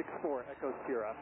64 Echo Sierra.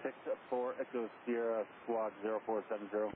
64 Echo Sierra, squawk 0470.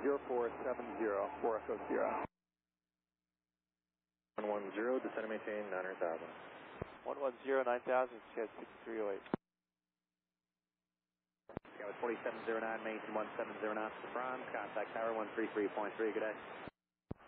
0470 for Echo Sierra. 110, descend and maintain 900,000. 110, 9000, Sky 6308. Sky 4709, maintain 170 knots to Franz, contact tower 133.3, good day.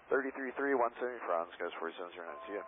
333, 170 Franz, Sky 4709, see ya.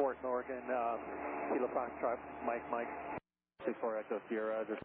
Fort Morgan, um, Kilo Foxtrot, Mike, Mike. 64 Echo Sierra, just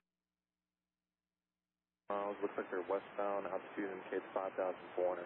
miles, looks like they're westbound, altitude indicates 5,400.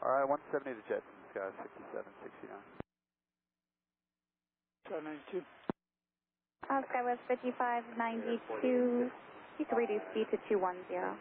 Alright, 170 to Jetson, Sky 5769. Sky 92. Uh, Skywest 5592. You can reduce speed to 210.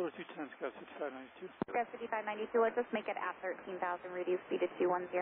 Lower 210, Sky 5592. Skywest 5592, let's just make it at 13,000, reduce speed to 210.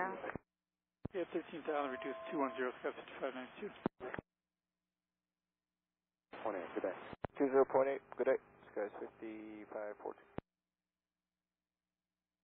Yeah, 13,000, reduce 210, Sky 5592. 28, good day. 20.8, good day. Sky 5514.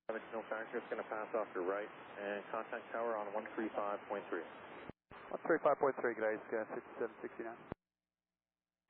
Dimensional factor, it's going to pass off your right and contact tower on 135.3. 135.3, good day, Sky 5769.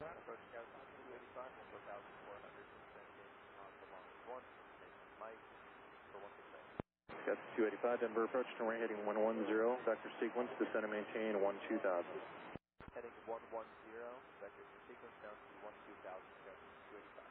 Approach Scout 285, 4,400, Mike, for 1%. Scout 285, Denver approach to runway heading 110, vector sequence, descend and maintain 12000. Heading 110, vector sequence down to 12000, Sky 285.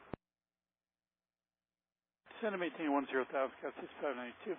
Descend and maintain 10,000, Sky 6592.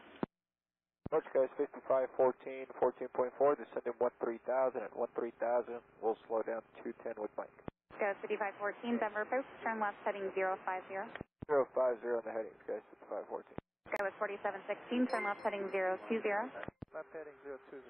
Approach guys 5514, 14.4, descending 13,000 at 13,000. We'll slow down to 210 with Mike. Skywest 5514, Denver approach, turn left heading 050. 050 on the heading, guys, 5514. Skywest 4716, turn left heading 020. Left heading 020,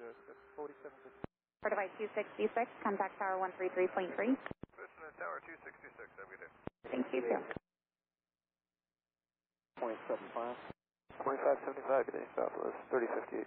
4716. For device 266, contact tower 133.3. Listen to tower 266, have a good day. Thank you, too. 0.75. 2575, good day, Southwest 3058.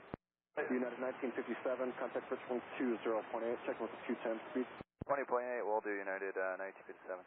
United 1957, contact bridge 120.8, check with the 210 speed. 20.8, we'll do United uh, 1957.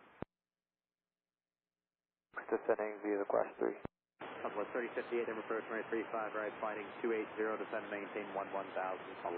Descending via the Class 3. Southwest 3058, Denver approach runway 35 right, fighting 280, descend and maintain 11,000, 11,000.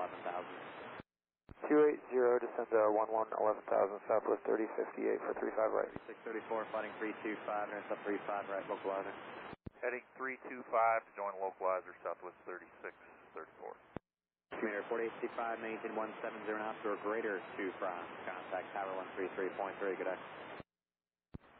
280, descend to 11, 11,000, Southwest 3058 for 35 right. 634, fighting 325, intercept 35 right, localizer. Heading 325 to join localizer Southwest 3634. Commander 4865, maintain 170 knots or greater to Franz, contact tower 133.3, good day.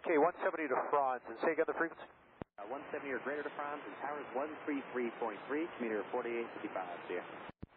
Okay, 170 to Franz, and say again the frequency. Uh, 170 or greater to Franz and towers 133.3, commuter 4855, see ya.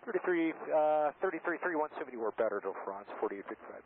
33, uh, 33, 170 were better to Franz, 4855.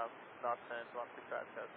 Um, not 10, not 6 crash, that's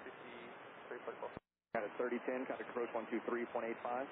53.4. Got a 3010, got a approach 123.85.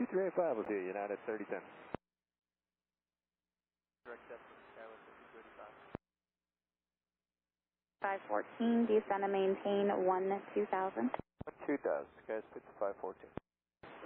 2385 will do United 3010. Direct depth from Skywest 235. 514, descend and maintain 12000. 2000, guys, 5514.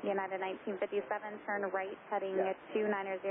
United 1957, turn right heading 290.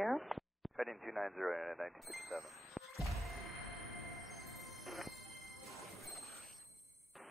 Heading 290 United 1957.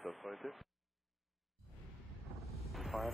So 22. 5.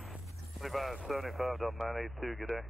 2575 Delta 982, good day.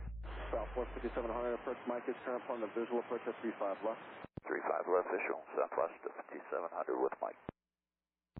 Southwest 5700, approach Mike is current on the visual approach at 35 left. 35 left visual, Southwest 5700 with Mike.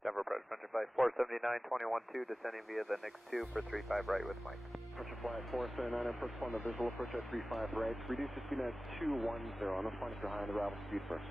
Denver approach, Venture Flight 479, 21-2, descending via the next 2 for 35 right with Mike. Approach flight 479, approach on the visual approach at 35 right. Reduce the speed at 210 on the front if you're high on the arrival speed first.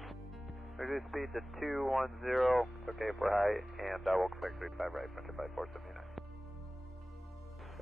Reduce speed to 210, okay for high, and I will expect 35 right, Venture Flight 479.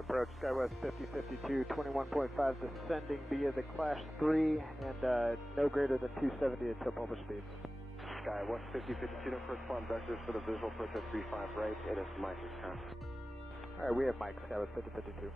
Approach Skywest 5052, 21.5, descending via the Clash 3, and uh, no greater than 270 at tip over speed. Sky West 5052 to first one vectors for the visual approach at 35 right. It is Mike is current. Alright, we have Mike, Skywest 5052.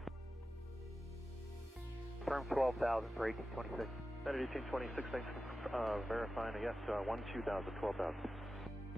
Firm 12,000 for 1826. United 1826, thanks for uh, verifying. Yes, uh, 12000, 12,000.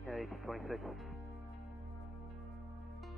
Yeah, 1826.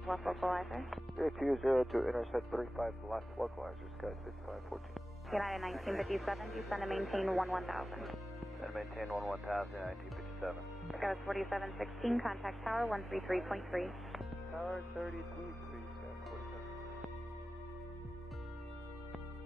Left localizer. 020 to intercept 35 left localizer, Sky 5514. United 1957, descend and maintain 11000. And maintain 11000 1957. Skywest 4716, contact tower 133.3. Tower 33, please, Sky 47.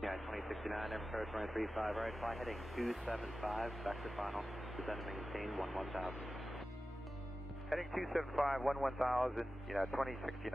Yeah, 2069, never approach runway 35 right, fly heading 275, vector final, descend and maintain 11000. Heading 275, 11000, United 2069.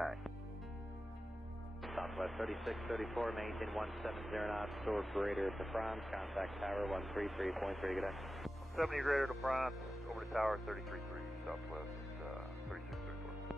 Southwest 3634, maintain 170 knots, store greater to France, contact tower 133.3, good day. 70 greater to France, over to tower 333, Southwest uh, 3634.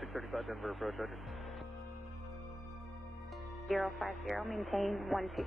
635 Denver approach, Roger. 050, maintain 12000.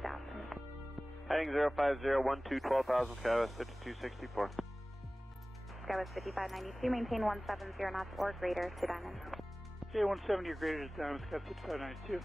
Heading 050, 12, 12,000, Skywest 5264. Skywest 5592, maintain 170 knots or greater to Diamond. Okay, 170 or greater to Diamond, Scott 6592.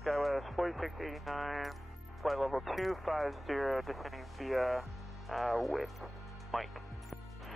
Skywest 4689, flight level 250, descending via uh, with Mike.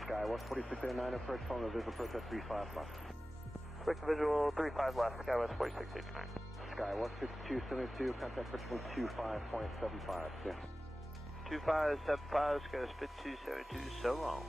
Sky West 4689, approach phone, the visual approach at 35 left. Quick visual 35 left, Skywest 4689. Sky West 5272, contact approach from 25.75. Yeah. 2575, Skywest 5272, so long.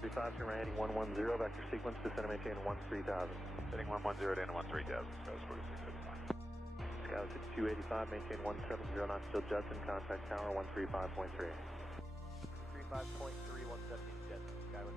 35, turn right heading 110, vector sequence, descend and maintain 13000. Heading 110 down to 13000, Southwest 4635. Sky West 285, maintain 170 knots, still Judson, contact tower 135.3. 35.3, 170, jet, Skywest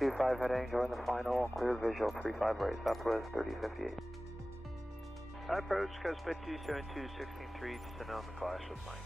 285. 25 heading, join the final, clear visual, 35 right, southwest 3058. I Approach, Skywest 5272, 163, descend on the clash with Mike.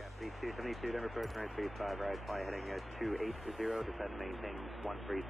Captain 272, Denver approach runway 35 right, fly heading uh, 280, descend and maintain 13000,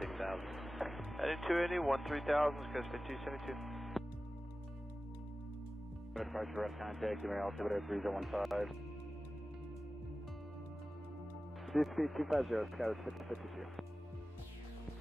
13000. Heading 280, 13000, Skywest 5272. Departure rep contact, giving altimeter 3015. Speed 250, Sky 5052.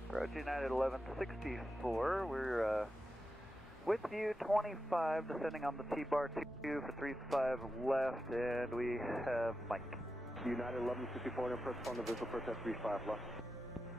Approach United 1164, we're uh, with you 25, descending on the T-bar 2 for 35 left, and we have Mike. United 1154, approach phone, the visual at 35 left.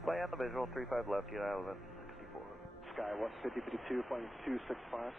Play on the visual, 35 left, United 1164. Sky West 5052, flying 265.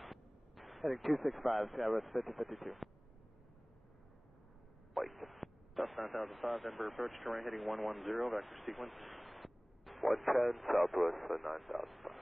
Heading 265, Sky West 5052. Mike. South 9005, Denver approach, turn right heading 110, vector sequence. 110, Southwest 9005.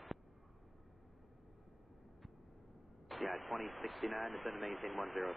Yeah, 2069, descend and maintain 10000.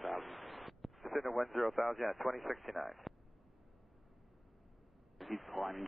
Descend to 100,000, yeah, 2069. He's climbing.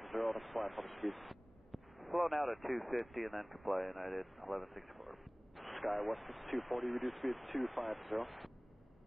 50, next flight, public speed. Slow now to 250 and then comply United 1164. Sky West 240, reduce speed 250.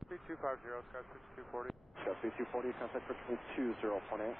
Speed 250, Sky 240. Sky speed 240, contact approach from 20.8.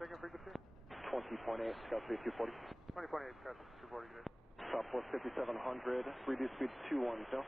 Second frequency? 20.8, Sky speed 240. 20.8, Sky 240, good. Southwest 5700, reduce speed 210.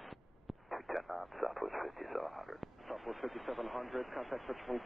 210 knots, Southwest 5700. Southwest 5700, contact approach from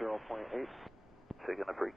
20.8. Second to free.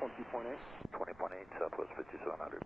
20.8. 20.8, Southwest 5700.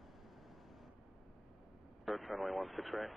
Approach runway 16 right.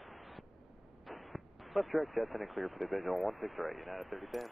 Left direct Jetson and clear for the visual 16 right, United 3010.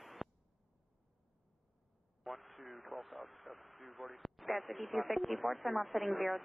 1 to 12,000, Southwest 240. Sky 5264, turn left heading 020.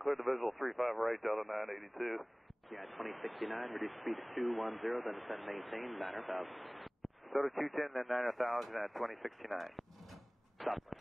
Clear the visual 35 right, Delta 982. Yeah, 2069, reduce speed to 210, then descend and maintain 9000. So to 210, then 9000 at 2069.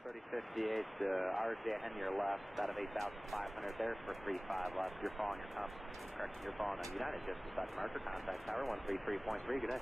Southwest 3058, uh, RJ on your left, out of 8,500 there for 35 left. You're following your comp, correct, you're following a United just beside marker, contact tower 133.3, good day.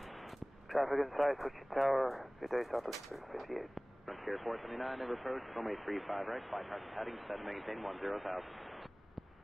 Traffic inside, switching tower, good day, southwest 358. Frontier 479, never approach, runway 35 right, flight target heading, descend and maintain 10,000.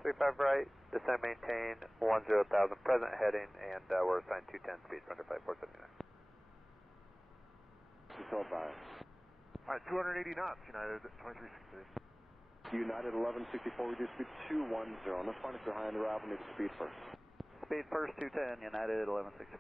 35 right, descend maintain 10,000, present heading, and uh, we're assigned 210 speed, under 5479. Control by. Alright, 280 knots, United 2360. United 1164, reduce speed 210. Let's find if you're high on the route, we need the speed first. Speed first 210, United 1164.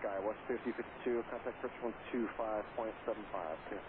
Sky West 5052, contact approach from 25.75. Clear.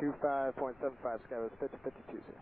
25.75, Sky West 5052, sir.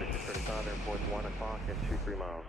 3635, airport 1 o'clock and 23 miles.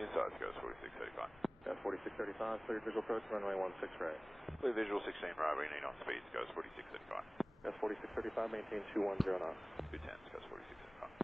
Inside goes 4635. Got 4635, clear visual approach, runway 16 right. Clear visual 16 right, we need on speed, goes 4635. That's 4635, maintain 210 knots. 210, goes 4635.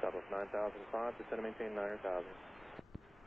Southwest 9005, descend and maintain 9000.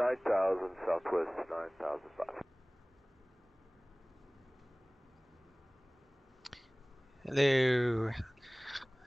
9000, Southwest 9005. Hello.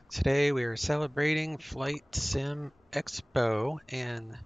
Today we are celebrating Flight Sim Expo in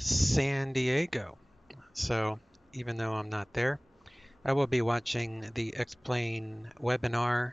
San Diego. So even though I'm not there, I will be watching the X-Plane webinar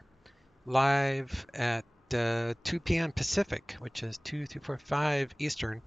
live at uh, 2 p.m. Pacific, which is 2 through 4, 5 Eastern,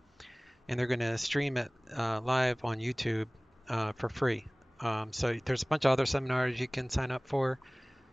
and they're going to stream it uh, live on YouTube uh, for free. Um, so there's a bunch of other seminars you can sign up for.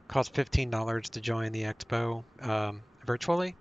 Cost $15 to join the expo um, virtually.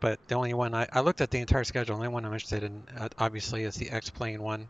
But the only one I, I, looked at the entire schedule. The only one I'm interested in, uh, obviously, is the X-Plane one.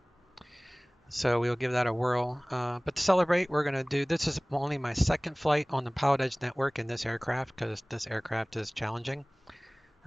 So we'll give that a whirl. Uh, but to celebrate, we're going to do this is only my second flight on the Pilot Edge network in this aircraft because this aircraft is challenging.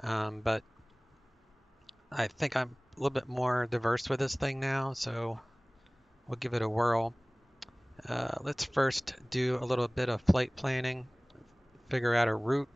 Um, but I think I'm a little bit more diverse with this thing now, so we'll give it a whirl. Uh, let's first do a little bit of flight planning, figure out a route,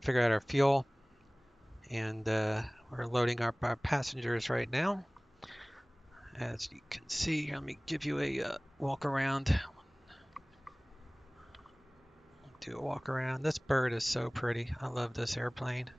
figure out our fuel, and uh, we're loading up our passengers right now. As you can see, let me give you a uh, walk around. Do a walk around. This bird is so pretty. I love this airplane.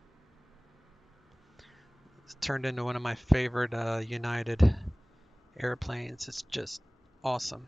It's turned into one of my favorite uh, United airplanes. It's just awesome.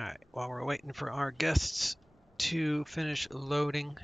Alright, while we're waiting for our guests to finish loading,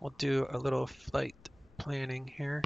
we'll do a little flight planning here.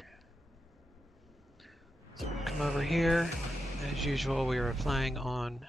So come over here. As usual, we are flying on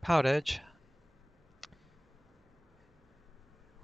Pilot Edge.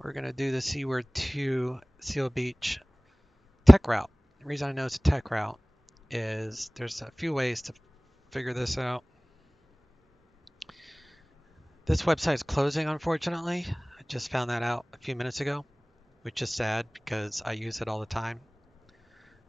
We're going to do the Seaward 2 Seal Beach tech route. The reason I know it's a tech route is there's a few ways to figure this out. This website is closing, unfortunately. I just found that out a few minutes ago, which is sad because I use it all the time.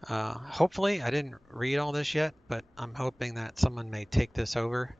Uh, hopefully, I didn't read all this yet, but I'm hoping that someone may take this over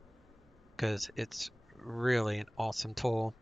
because it's really an awesome tool.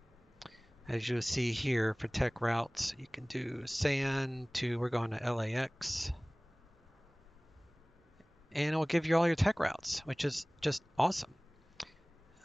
As you'll see here for tech routes, you can do SAN to, we're going to LAX. And it will give you all your tech routes, which is just awesome.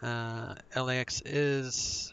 Uh, LAX is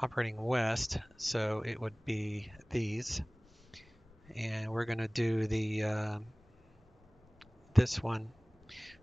operating west, so it would be these. And we're going to do the uh, this one.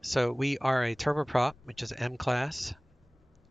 So we are a turboprop, which is M class.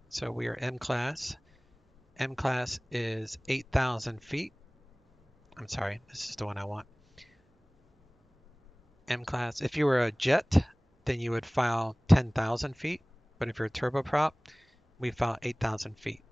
So we are M class. M class is 8,000 feet. I'm sorry, this is the one I want. M class. If you were a jet, then you would file 10,000 feet. But if you're a turboprop, we found 8,000 feet.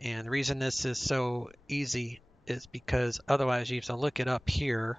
And the reason this is so easy is because otherwise you have to look it up here.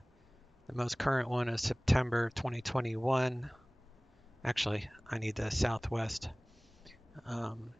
The most current one is September 2021. Actually, I need the Southwest. Um,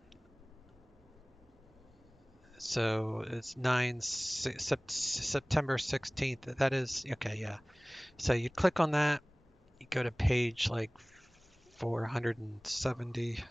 so it's 9 September 16th. That is, okay, yeah. So you click on that, you go to page like 470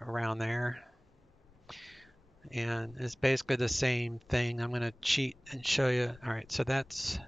around there. And it's basically the same thing. I'm going to cheat and show you. All right, so that's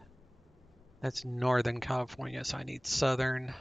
that's Northern California, so I need Southern.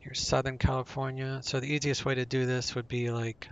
Here's Southern California. So the easiest way to do this would be like,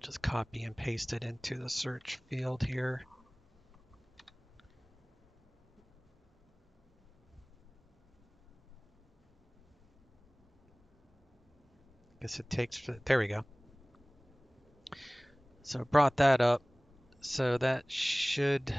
just copy and paste it into the search field here. Guess it takes, there we go. So brought that up. So that should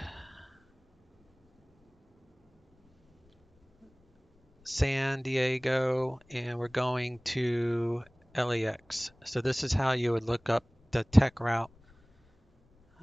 San Diego and we're going to LAX. So this is how you would look up the tech route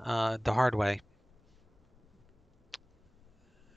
uh, the hard way.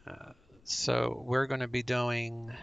Uh, so we're going to be doing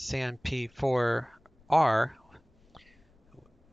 SAN P4R,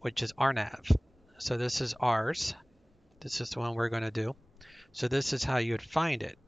which is RNAV. So this is ours. This is the one we're going to do. So this is how you would find it.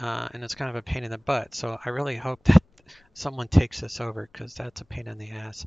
Uh, and it's kind of a pain in the butt. So I really hope that someone takes this over because that's a pain in the ass.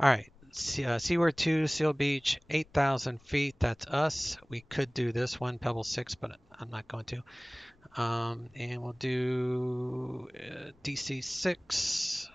All right, uh, Seaward 2, Seal Beach, 8,000 feet. That's us. We could do this one, Pebble 6, but I'm not going to. Um, and we'll do uh, DC 6.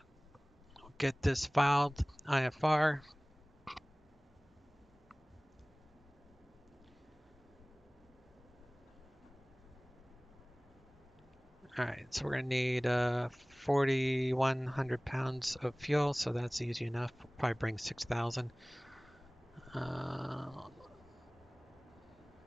Get this filed, IFR. All right, so we're gonna need uh, 4,100 pounds of fuel, so that's easy enough. We'll probably bring 6,000. Uh,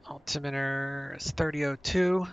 altimeter is 3002.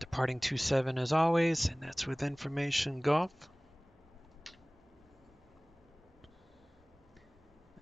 Departing 27 as always, and that's with information Gulf.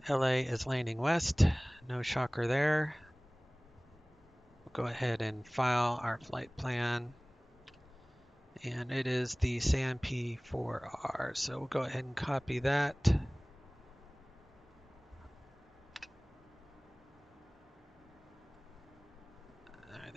LA is landing west. No shocker there. We'll go ahead and file our flight plan. And it is the SANP4R. So we'll go ahead and copy that.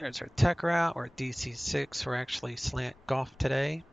There's our tech route. At DC6. We're actually slant golf today.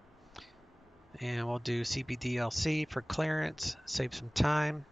And we'll do CPDLC for clearance, save some time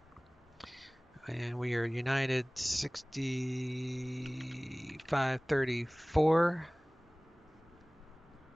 and we are United 6534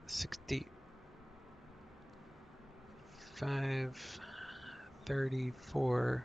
6534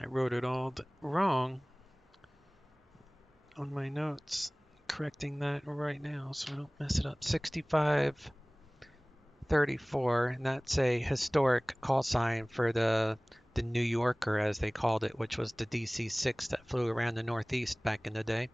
I wrote it all wrong on my notes, correcting that right now so I don't mess it up. 6534, and that's a historic call sign for the the New Yorker, as they called it, which was the DC-6 that flew around the Northeast back in the day.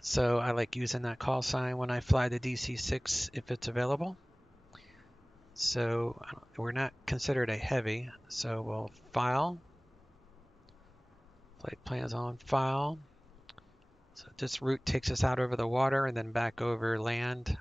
So I like using that call sign when I fly the DC-6 if it's available. So uh, we're not considered a heavy, so we'll file. Flight plans on file. So this route takes us out over the water and then back over land,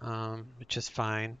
um, which is fine.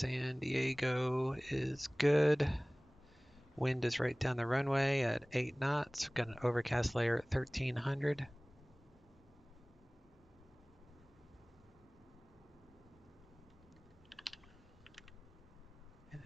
San Diego is good. Wind is right down the runway at 8 knots. Got an overcast layer at 1300.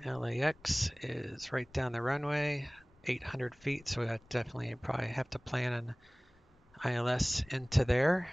LAX is right down the runway, 800 feet, so that definitely probably have to plan an ILS into there.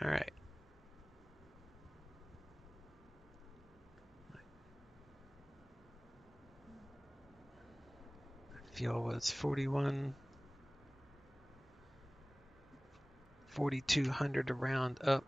All right. Fuel was 41, 4200 to round up.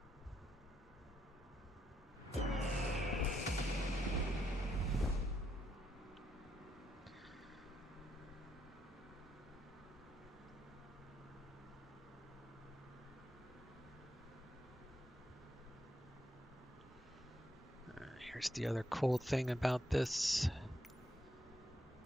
Here's the other cool thing about this.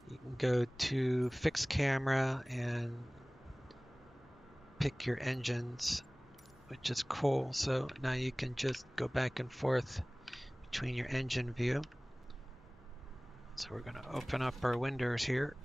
You can go to fixed camera and pick your engines, which is cool. So now you can just go back and forth between your engine view. So we're going to open up our windows here.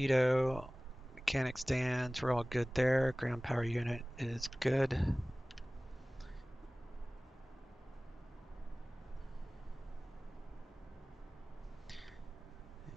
Pitot, mechanic stands, we're all good there. Ground power unit is good.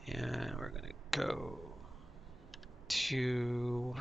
And we're gonna go to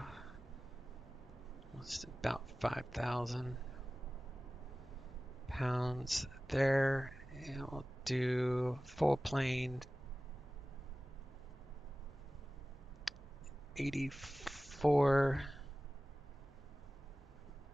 what's about 5,000 pounds there. And we'll do full plane 84.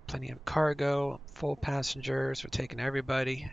Plenty of cargo, full passengers. We're taking everybody.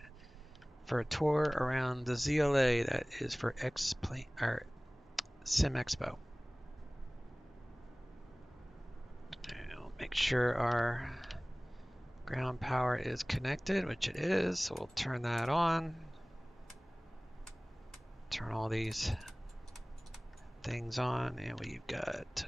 for a tour around the ZLA that is for X plane or Sim Expo. We'll make sure our ground power is connected, which it is. So we'll turn that on. Turn all these things on, and we've got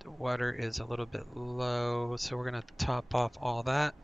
the water is a little bit low, so we're gonna top off all that.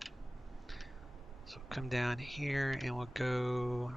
So come down here and we'll go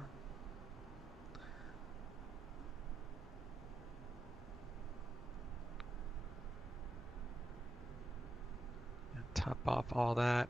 top off all that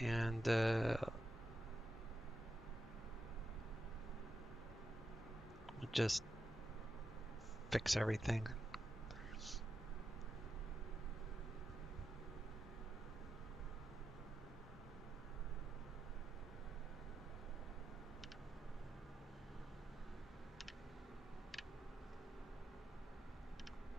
and uh, just fix everything.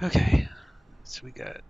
Okay, so we got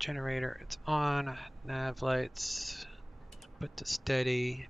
generator, it's on, nav lights, put to steady,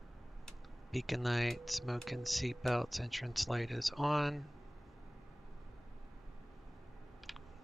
beacon light, smoking seat belts, entrance light is on.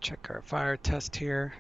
Check our fire test here.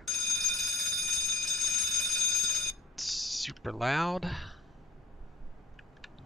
It's super loud.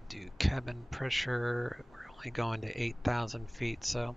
Do cabin pressure, we're only going to 8,000 feet, so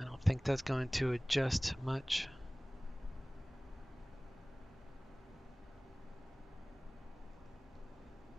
I don't think that's going to adjust much.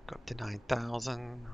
Go up to 9,000.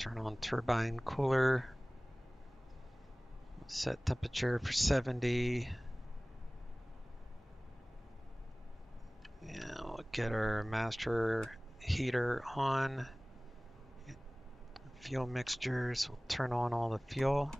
Turn on turbine cooler. Set temperature for 70. Yeah, we'll get our master heater on. Fuel mixtures, we'll turn on all the fuel.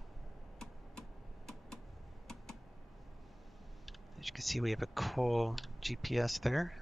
As you can see, we have a cool GPS there.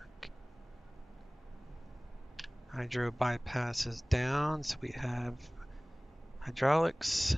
Hydro bypass is down, so we have hydraulics.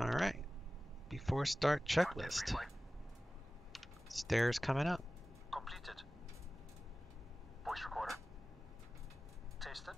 All right, before start checklist. Stairs coming up. Completed. Voice recorder. Tested.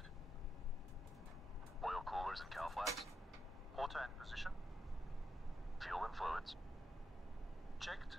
Oil coolers and cowl flaps. Water and position. Fuel and fluids. Checked.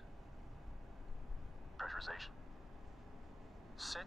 Pressurization. Set.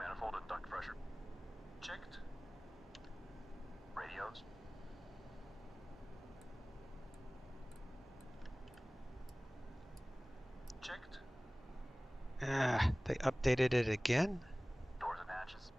Manifold and duct pressure. Checked. Radios. Checked. Ah, it again. Doors and hatches.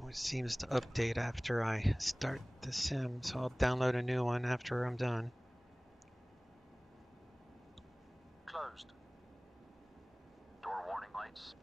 Always seems to update after I start the sim, so I'll download a new one after I'm done. Closed. Door warning lights.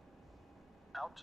Out.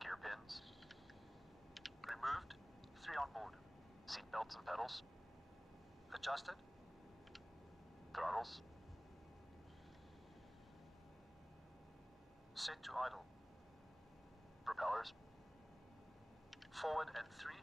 Gear pins. Removed. Three on board. Seat belts and pedals. Adjusted. Throttles. Set to idle. Propellers. Forward and three.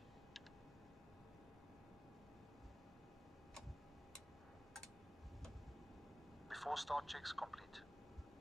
Before start checks complete.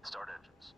Start engines.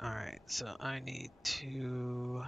Alright, so I need to...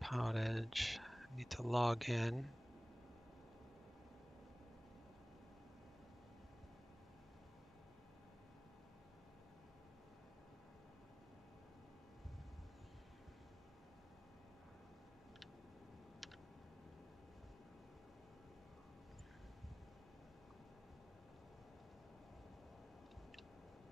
Poutage. I need to log in.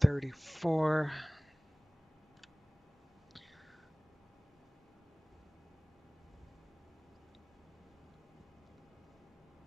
Thirty-four.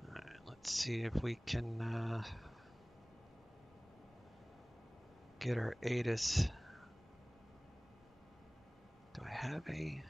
Alright, let's see if we can uh, get our ATIS. Do I have a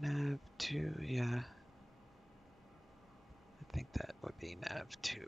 nav 2? Yeah. I think that would be nav 2.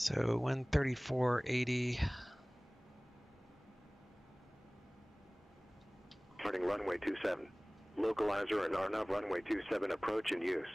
So 134.80. Starting runway 27. Localizer and RNAV runway 27 approach in use.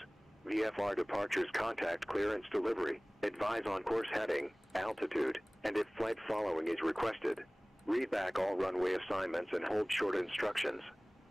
VFR departures contact clearance delivery. Advise on course heading, altitude, and if flight following is requested. Read back all runway assignments and hold short instructions.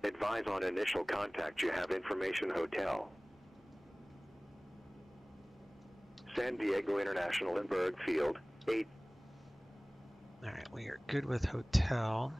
Advise on initial contact you have information hotel. San Diego International Lindbergh Field, 8. Alright, we are good with hotel.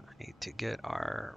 I need to get our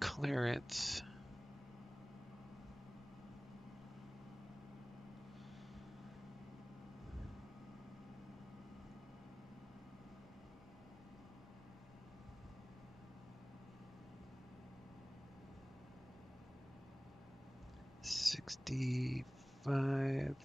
clearance. Sixty-five,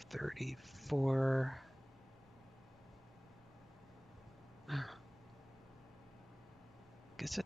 thirty-four. Guess it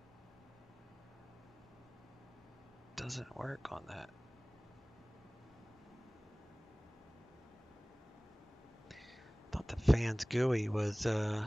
doesn't work on that. Thought the fans GUI was uh,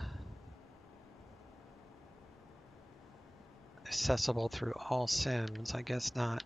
accessible through all sims. I guess not.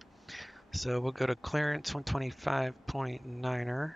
So we'll go to clearance 125.9er.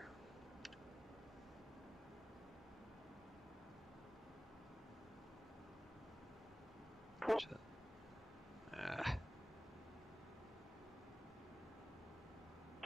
Uh,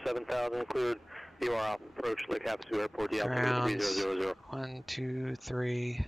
7000 cleared. You are off approach Lake Havasu Airport. The altitude Grounds. 3000. one, two, three,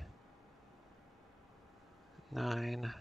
nine.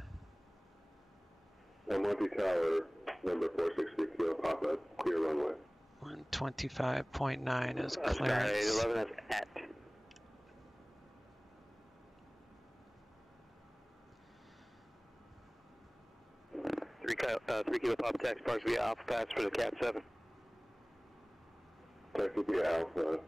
Monty Tower, number 460 Kilo Papa, clear runway. 125.9 is That's clearance. 11, that's at. Three, uh, three kilo pop tax parks via Alpha Pass for the Cat 7. Taxi via Alpha,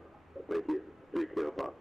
thank you, 3 Kilo Papa.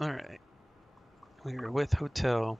Alright. We are with hotel.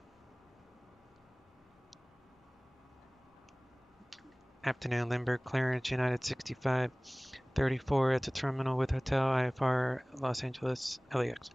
Afternoon Lindbergh clearance United 65 34 at the terminal with hotel IFR Los Angeles LAX.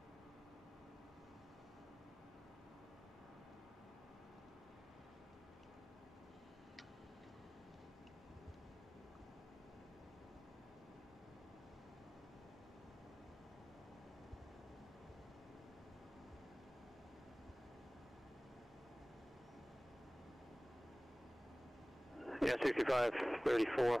Yeah, 65, 34.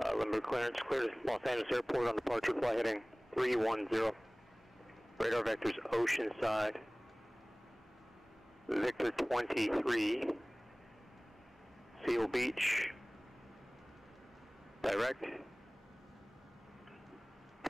Uh, Lindbergh clearance cleared Los Angeles Airport on departure flight heading 310. Radar vectors Oceanside. Victor 23. Seal Beach. Direct.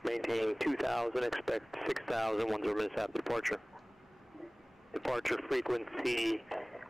Maintain 2000, expect 6000, 10 minutes after departure. Departure frequency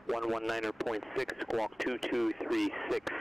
119.6, squawk 2236.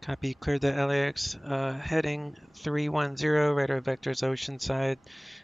Copy, cleared the LAX uh, heading 310, radar vectors Oceanside,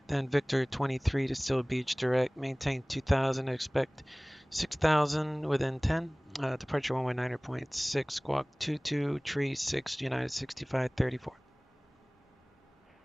then Victor 23 to Seal Beach direct, maintain 2000, expect 6000 within 10, uh, departure 119.6, squawk 2236, United 65 34.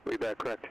Read back correct.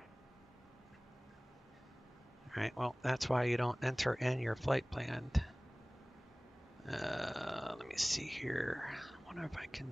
Alright, well, that's why you don't enter in your flight plan. Uh, let me see here. I wonder if I can.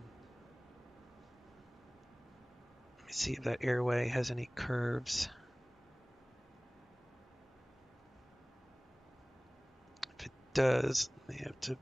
Let me see if that airway has any curves. If it does, they have to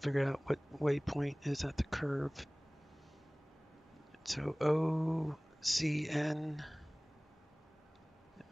figure out what waypoint is at the curve. So OCN.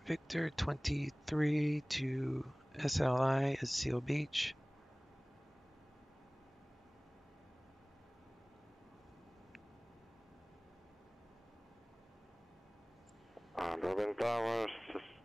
Victor 23 to SLI is Seal Beach. Uh, Building Towers,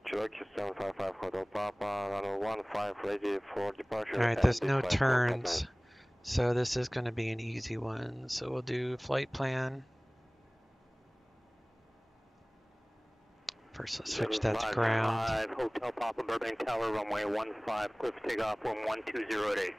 Cherokee 755 Hotel Papa, runway 15 ready for departure. Alright, there's no turns. So this is going to be an easy one. So we'll do flight plan. First, switch that to ground. Five, Hotel Papa, Burbank Tower, runway 15, clear for takeoff, wind 120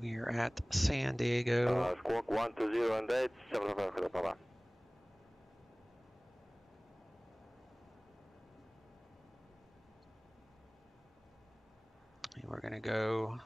We are at San Diego. Uh, squawk 120 and 8, 755 Hotel Papa. We're going to go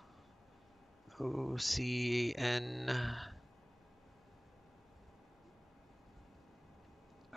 OCN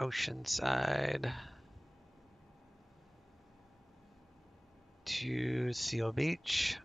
Oceanside to Seal Beach.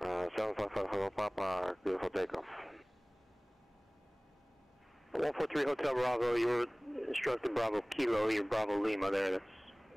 Uh, 755 Papa, clear for takeoff. 143 Hotel Bravo, you were instructed Bravo Kilo, you're Bravo Lima there, that's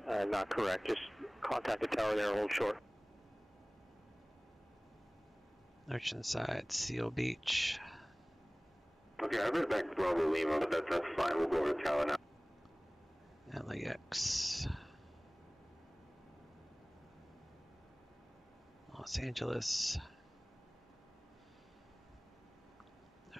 uh, not correct. Just contact the tower there, hold short. Oceanside, Seal Beach. Okay, I read back to Bravo Lima, but that, that's fine, we'll go over to tower now. LAX. Los Angeles.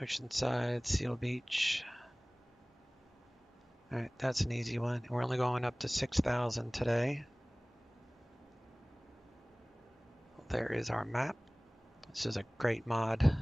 Oceanside, Seal Beach. Alright, that's an easy one. We're only going up to 6,000 today. There is our map. This is a great mod.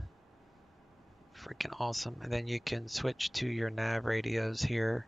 Freaking awesome. And then you can switch to your nav radios here.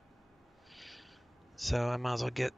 So I might as well get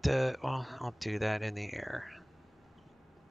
the, well, I'll do that in the air.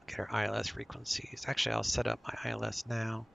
Get our ILS frequencies. Actually, I'll set up my ILS now.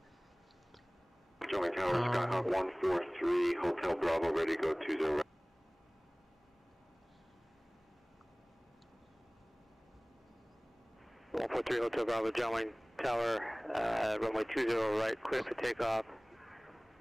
Joey Tower, Um, Skyhawk 143, Hotel Bravo, ready to go 20. One four three Hotel Bravo, John Wayne Tower, uh, runway two zero right, clear for takeoff,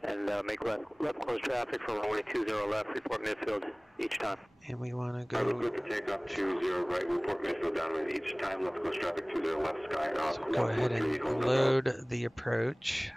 and uh, make left, left close traffic for runway two zero left, report midfield each time. And we want to I was go, good for takeoff two zero right, report midfield downwind each time, left close traffic two zero left, Skyhawk go ahead and load the approach.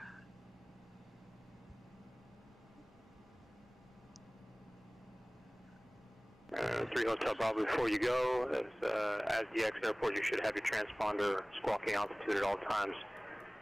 Uh, 3 Hotel Bravo, before you go, as, uh, as the X Airport, you should have your transponder squawking altitude at all times,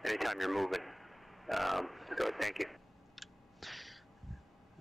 anytime you're moving. Um, so thank you.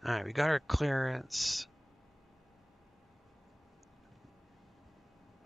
Alright, we got our clearance.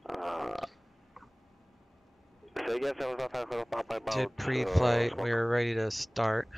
Uh, so yes, I was off Hotel Papa about, Did pre-flight. We are ready to start.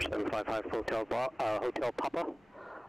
755 Hotel, Bra- uh, Hotel Papa.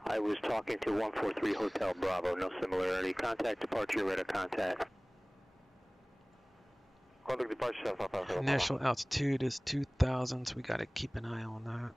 I was talking to 143 Hotel Bravo, no similarity. Contact departure, radar contact. Contact departure, 755 Hotel Papa. Initial altitude is 2,000, so we got to keep an eye on that.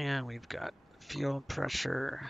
And we've got fuel pressure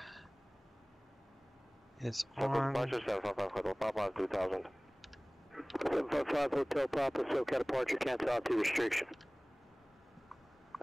is on. Departure 755 Hotel Papa, 2000. 755 Hotel Papa, SoCal departure, cancel altitude restriction.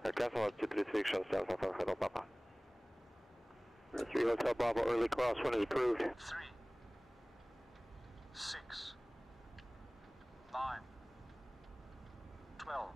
Uh, cancel altitude restriction, 755 Hotel Papa. 3 Hotel Bravo, early crosswind is approved. three, six, nine, twelve,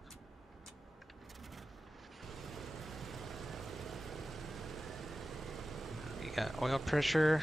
We got oil pressure.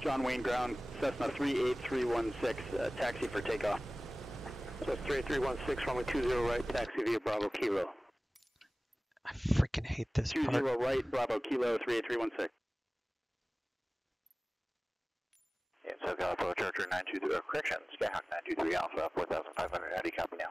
John Wayne Ground, Cessna 38316, uh, taxi for takeoff. So it's 3316, runway 20 right, taxi via Bravo Kilo. I freaking hate this 20 part. right, Bravo Kilo 38316. Yeah, so California Charger 923, uh, correction, Skyhawk 923 Alpha, 4590, copy now.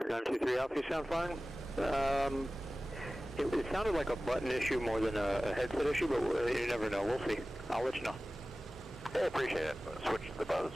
923 Alpha, you sound fine. Um, it, it sounded like a button issue more than a, a headset issue, but uh, you never know. We'll see. I'll let you know. I appreciate it. Switch to the buzz.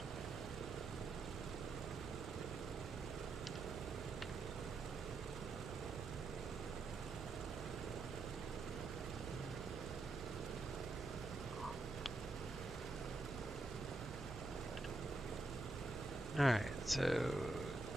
Alright, so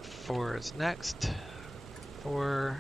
four is next. Four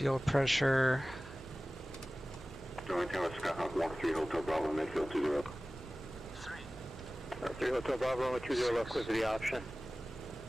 fuel pressure Northern Tower, Skyhawk 13 Hotel Bravo, midfield 20. 3. Uh, 3 Hotel Bravo, runway 20 left, clear for the option.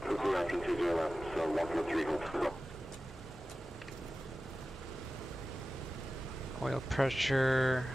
Clear for the option 20 left, so 143 Hotel. Oil pressure.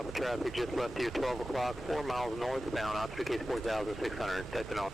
Down 23 Alpha traffic just left here 12 o'clock, 4 miles northbound, altitude case 4,600, typing on.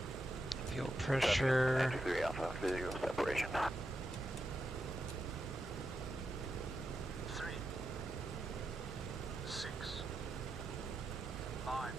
Fuel pressure. 3 Alpha, physical separation. 3. 6. 9.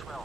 12.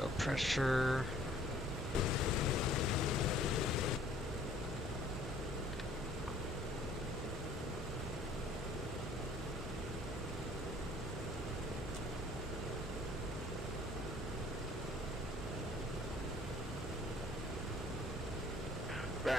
Oil pressure.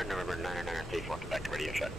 Baron November 999 Quebec, radio check.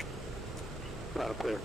Loud clear.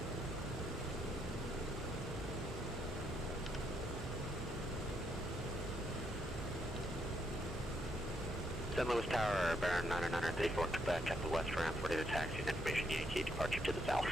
San Luis Tower, Baron 999 Quebec, at the west ramp, ready to taxi and information EAT departure to the south.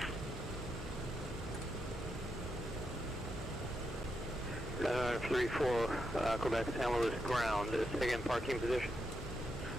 934 uh, Quebec, San Luis ground, again parking position.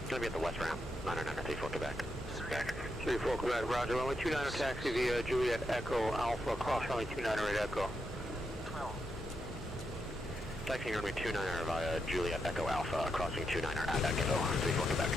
Gonna be at the west ramp, 999 Quebec. 34 Quebec, roger, runway 29 taxi via Juliet Echo Alpha, cross runway 298 Echo. 12. Taxiing runway 29 via Juliet Echo Alpha, crossing 29 at Echo, 34 Quebec.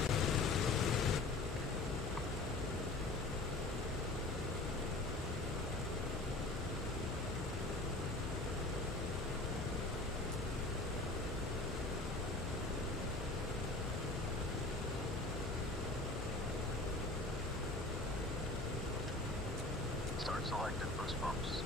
Start selected first bumps.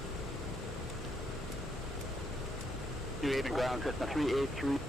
New Haven ground, Cessna 383.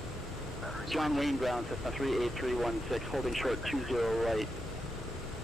John Wayne ground, Cessna 38316, holding short 20 right.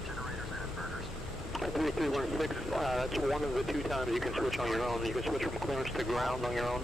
generators and inverters. 3316, uh, that's one of the two times you can switch on your own. You can switch from clearance to ground on your own.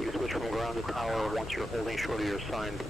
You can switch from ground to tower once you're holding short of your assigned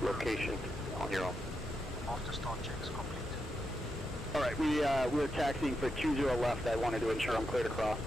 location on your own. After start checks complete. All right, we, uh, we're taxiing for 20 left. I wanted to ensure I'm cleared across.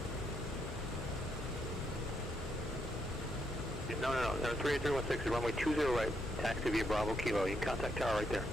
No, no, no, no 38316 is runway 20 right, taxi via Bravo Kilo. You can contact tower right there.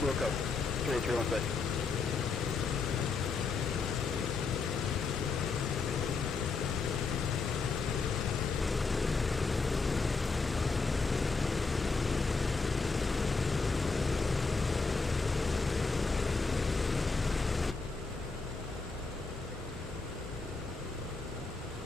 Wilco, 38316.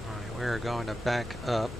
Alright, we're going to back up.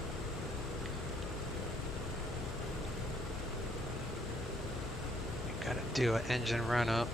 Do an engine run up.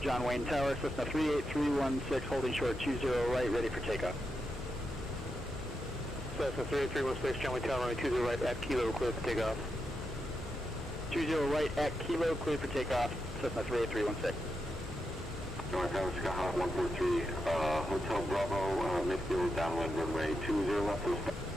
John Wayne Tower, Cessna 38316, holding short 20 right, ready for takeoff. Cessna 38316, John Wayne Tower, runway 20 right at Kilo, clear for takeoff. 20 right at Kilo, clear for takeoff, Cessna 38316. John Wayne Tower, Skyhawk 143, uh, Hotel Bravo, uh, midfield downwind runway 20 left,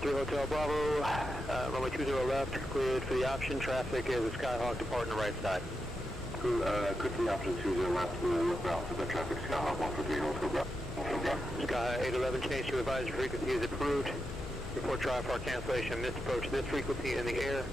full stop. 143 Hotel Bravo, uh, runway 20 left, cleared for the option. Traffic is a Skyhawk departing the right side. Good, uh, good for the option 20 left, we'll look out for the traffic, Skyhawk 143 Hotel Bravo. Sky 811, change to advisory frequency is approved. Report for cancellation, missed approach this frequency in the air,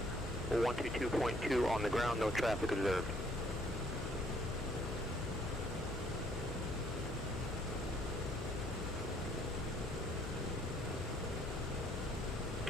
122.2 on the ground, no traffic observed.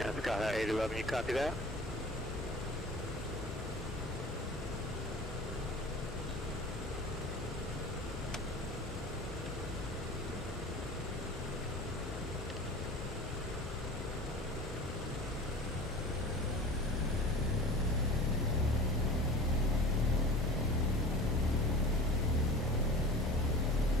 Yeah, Sky 811, you copy that?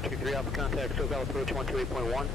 923 Alpha contact, SoCal approach 128.1.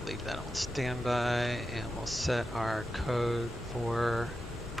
I'll leave that on standby and we'll set our code for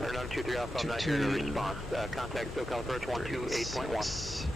Air 923 Alpha, I'm not Two- hearing a two- response. Uh, contact SoCal approach 128.1.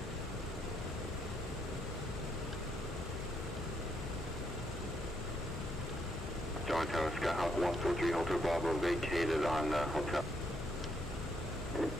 John Tower, Sky Hawk 143 Hotel Bravo vacated on uh, hotel.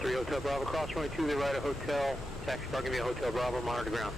3 Hotel Bravo, cross runway 2 to the right of hotel. Taxi car, give me a Hotel Bravo, monitor ground.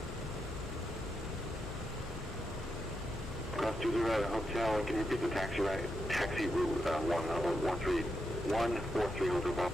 Cross to the right of hotel, can you repeat the taxi right? Taxi route uh, 113 143 Hotel Bravo.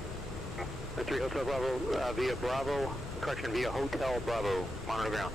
Uh, 3 Hotel Bravo, uh, via Bravo, correction, via Hotel Bravo, monitor ground.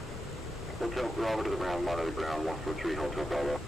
Hotel Bravo to the ground, monitor ground 143 Hotel Bravo.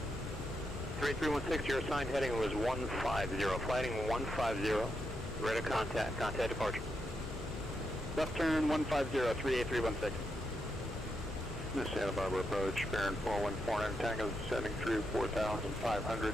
3316, your assigned heading was 150, flighting 150, ready to contact, contact departure. Left turn 150, 38316. This Santa Barbara approach, Baron 414 Tango, sending through 4,500.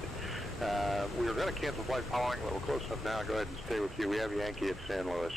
Uh, we were going to cancel flight following, but we're close enough now. Go ahead and stay with you. We have Yankee at San Luis.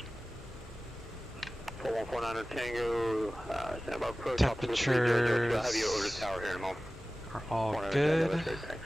4149 Tango, uh, Santa Barbara approach, altimeter 3002. I'll have you over the Temperatures tower here in a moment. are all 49 Tango, good. that's great, thanks.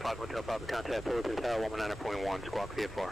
5 Hotel Papa, contact Fullerton Tower, 119.1, squawk VFR.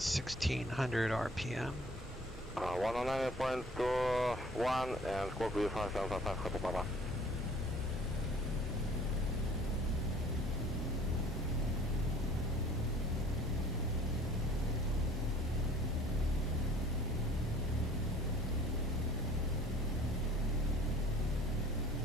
1600 RPM. Uh, 109.1 and squawk VFR 755 Hotel Papa.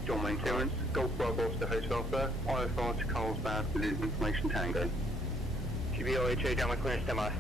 John Wayne Clearance, Golf Bravo to Hotel Sir, IFR to Carlsbad with information tango. GBOHA, down my clearance, standby.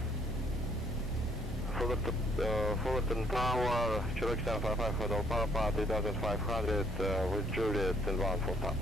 Fullerton, uh, Tower, Chinook 755 Hotel Papa 3500 uh, with Juliet and 145.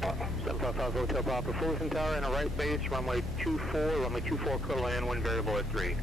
755 Hotel Papa, Fullerton Tower, and a right base, runway 24, runway 24, clear land, wind variable at 3.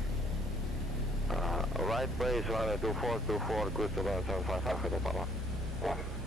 Uh, right base, runway 2424, Crystal 755 Hotel Papa.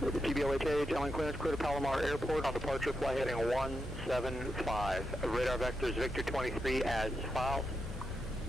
GBOHA, gentlemen clearance, clear to Palomar Airport on departure, flight heading 175. Radar vectors Victor 23 as follows.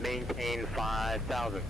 Maintain 5,000.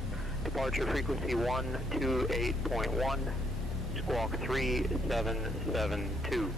Departure frequency 128.1, squawk 3772.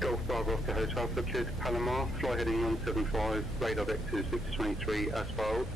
Golf Bravo to Hotel Fluctuates Palomar, fly heading 175, radar vector 623 asphalt,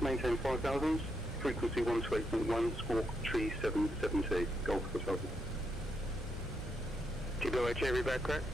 maintain 5000, frequency 128.1, squawk tree 770, Golf Hotel. GBOHA, read back correct?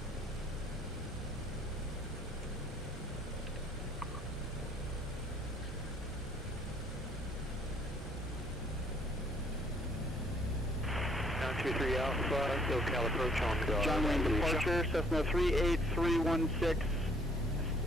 Nine two three Alpha, SoCal approach on guard. John Wayne departure, Cessna 38316,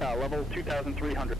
uh, level 2300.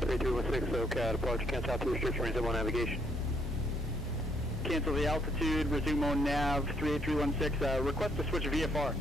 3216 SoCal departure, cancel out the restriction, resume on navigation. Cancel the altitude, resume on nav 38316, uh, request to switch VFR.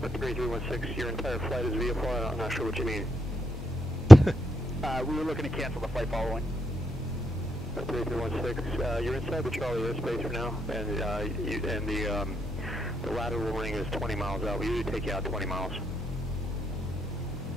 3316, your entire flight is VFR, I'm not sure what you mean. Uh, we were looking to cancel the flight following. 3316, uh, you're inside the Charlie airspace for now, and, uh, you, and the, um, the lateral ring is 20 miles out. We usually take you out 20 miles.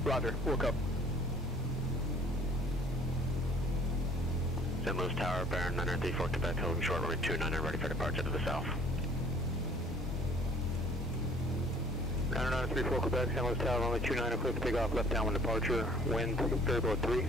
Roger, woke up. San Luis Tower, Baron 934 Quebec, holding short runway 29 and ready for departure to the south. 9934 Quebec, San Luis Tower, runway 29, equipped to take off, left downwind departure, wind variable at 3.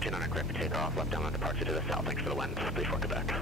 29 equipped to take off, left downwind departure to the south. Thanks for the wind. 34 Quebec.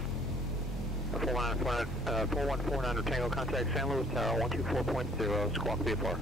4149, uh, 4149 Tango, contact San Luis Tower, 124.0, squawk VFR.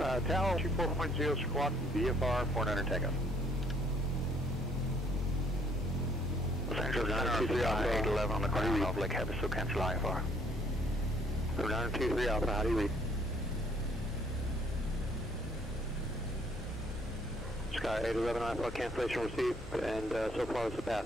Uh, Tower 24.0, squawk VFR 49 Tango. Central 923 Alpha. 811 on the ground, Lake Heather, so cancel IFR. 923 Alpha, how do you read? Uh, Tower 811 Alpha, cancellation received, and uh, so far it's the path.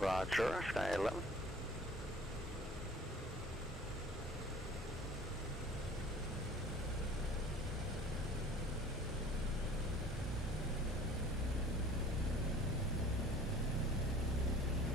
Roger, Sky 11.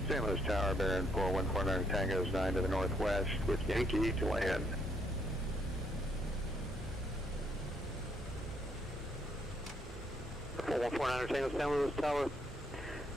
San Luis Tower, Baron 4149 Tango's 9 to the northwest with Yankee to land. Four one four nine Tango San Luis Tower.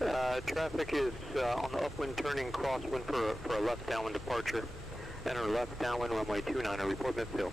Uh, traffic is uh, on the upwind turning crosswind for, for a left downwind departure. Enter left downwind runway 29, report midfield.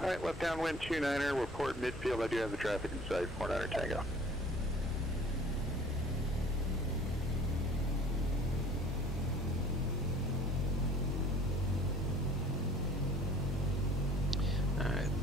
All right, left downwind 29er, report midfield. I do have the traffic in sight, 49er Tango.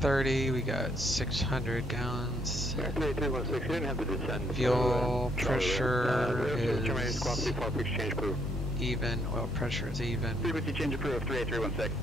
30, we got 600 gallons. Yeah, 3316, you didn't have to descend. Fuel Uh, pressure uh, is squawk, default exchange approved. even, oil pressure is even. Frequency change approved, 38316.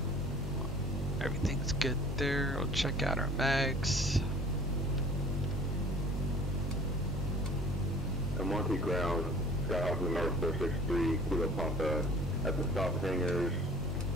Everything's good there. We'll check out our mags. I'm Ground, got off the North 463, Kilo Papa, at the stop hangars,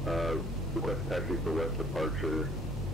uh, request taxi for west departure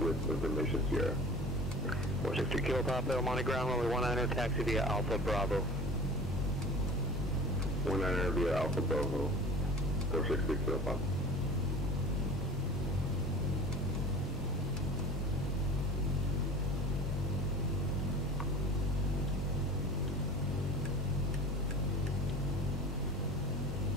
with information Sierra. 463 Kilo Papa, Monte Ground, runway 19, taxi via Alpha Bravo. 19 via Alpha Bravo, 463 Kilo Papa.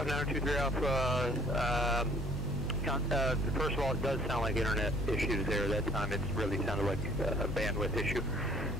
Oh alpha, um, uh, first of all, it does sound like internet issues there that time. It's really sounded like a bandwidth issue.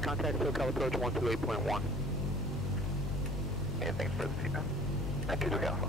Contact SoCal approach 128.1. And thanks for the feedback. 92 Alpha.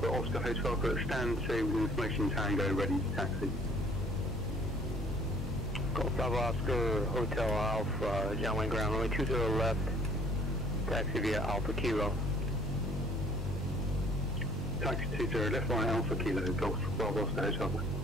Bravo, Oscar Hotel, put stand to with information Tango, ready to taxi. Golf Bravo Oscar Hotel Alpha, John Wayne Ground, runway 20 left, taxi via Alpha Kilo. Taxi 20, left right Alpha Kilo, Golf Bravo, Oscar Hotel.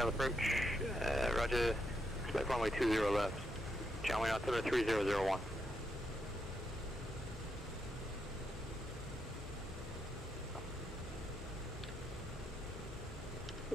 Alpha, approach, uh, roger, expect runway 20 left. John Wayne altimeter 3001.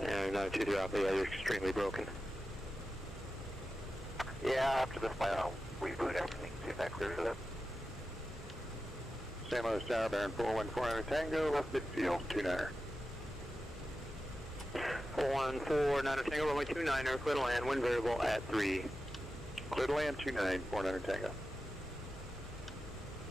And 923 Alpha, yeah, you're extremely broken. Yeah, after this flight, I'll reboot everything, see if that clears it up. San Luis Tower, Baron 414 Tango, left midfield 29er. 414, 9 Tango, runway 29, clear to land, wind variable at 3. Clear to land 29, 49er Tango.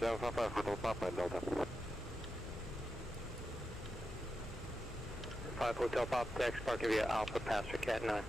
755 Hotel Papa, Delta. 5 Hotel Pop, taxi parking via Alpha, Pastor Cat 9.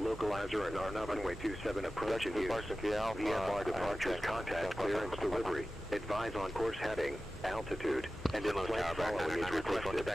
Localizer and RNAV runway 27 approach and use. VFR departures, contact clearance delivery. Advise on course heading, altitude, and if flight following is requested.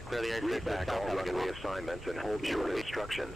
Read back all runway assignments and hold short instructions.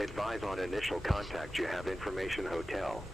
Advise on initial contact you have information hotel.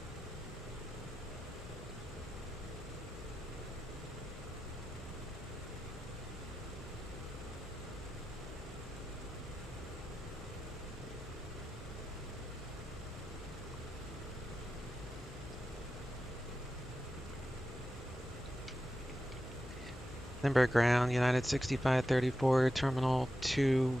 Lindbergh Ground, United 6534, Terminal 2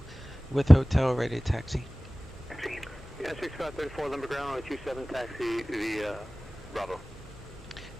with hotel ready to taxi. Yeah, 6534 Lindbergh Ground, runway 27, taxi via Bravo.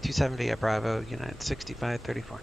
270 at Bravo, United 6534.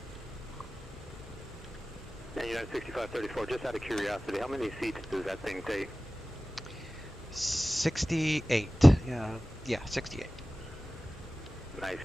And United 6534, just out of curiosity, how many seats does that thing take? 68. Yeah, yeah, 68. Nice.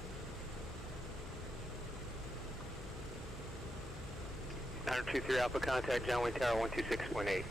923 Alpha, contact John Wayne Tower 126.8.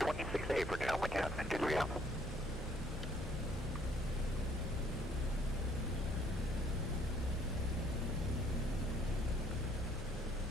28 6A for now, McCann, and good Alpha.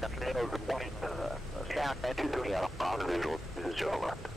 Afternoon, good morning, uh, Scout 923 Alpha, on the visual, this is Joe left.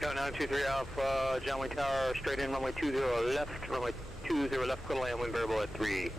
Go 923 Alpha, John Wayne Tower, straight in, runway 20 left, runway 20 left, quarter land, wind variable at 3.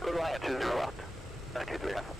Quarter land, 20 left, 923 Alpha.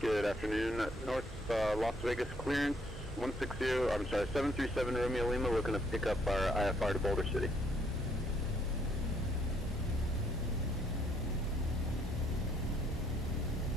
Good afternoon. North uh, Las Vegas clearance 160, I'm sorry, 737 Romeo Lima looking to pick up our IFR to Boulder City.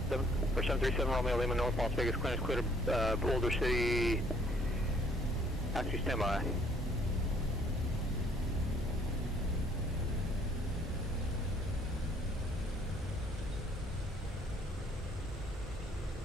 Seven, for 737 Romeo Lima, North Las Vegas, clearance clear to uh, Boulder City. Actually, stand by.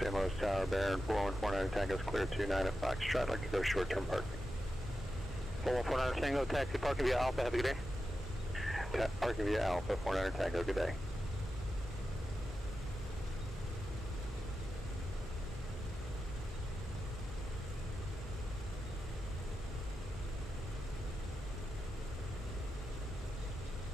San Luis Tower, Baron 4149 Tango is clear 29 at Foxtrot. I'd like to go short-term parking. 4149 Tango, taxi parking via Alpha, have a good day. Ta- parking via Alpha 49 Tango, good day.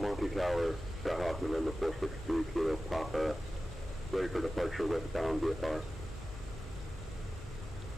Monte Tower, Scott Hoffman, number 463, Kilo Papa, ready for departure westbound VFR.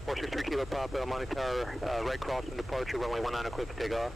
463 Kilo Papa, Monte Tower, uh, right crossing departure, runway 19, clear for takeoff.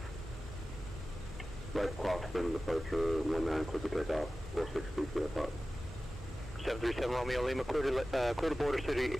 Right crossing, departure 19, quick to take off, 463, Kilo Papa. 737 Romeo Lima, clear to, uh, clear to Boulder City,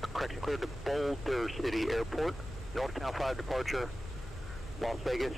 correction, clear to Boulder City Airport, Northtown 5 departure, Las Vegas,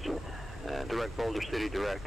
and direct Boulder City direct.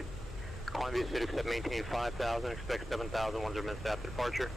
Columbia City except maintain 5,000, expect 7,000, ones are missed after departure.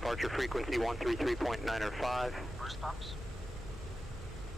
Departure frequency 133.905. Boost pumps?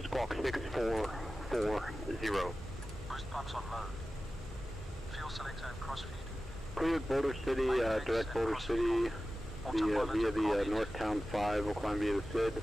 Squawk 6440. Boost pumps on low. Fuel selector and crossfeed. Cleared Boulder City, uh, direct Boulder City via, via the uh, Northtown 5, will climb via the SID.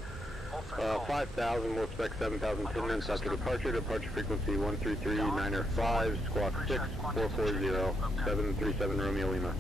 Uh, 5,000, we'll expect 7,000 10 minutes after departure. Departure frequency 133.905, squawk 6440, 737 Romeo Lima.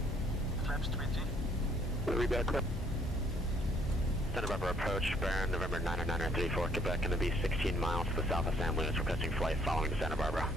Flaps 20. We'll be back. Santa Barbara approach, Baron, November 99934, Quebec, going to be 16 miles to the south of San Luis, requesting flight following to Santa Barbara.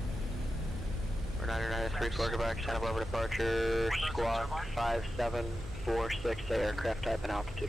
We're 993 Quebec, Santa Barbara departure, squawk 5746, aircraft type and altitude.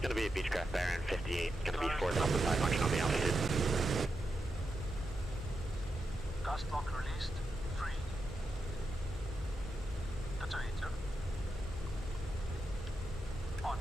Going to be a Beechcraft Baron 58, going to be 4,500 on the altitude. Gas lock released. Free. Detonator. On.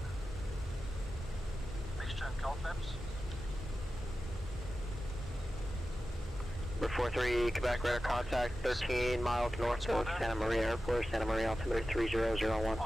Mixture and cowl flaps. We're 43 Quebec, radar contact 13 miles north of Santa Maria Airport, Santa Maria altimeter 3001.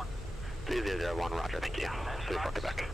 3001, roger, thank you. 34 Quebec.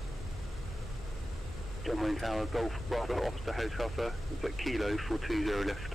John Wayne Tower, Golf Bravo, Officer House Alpha, it's at Kilo 420 left.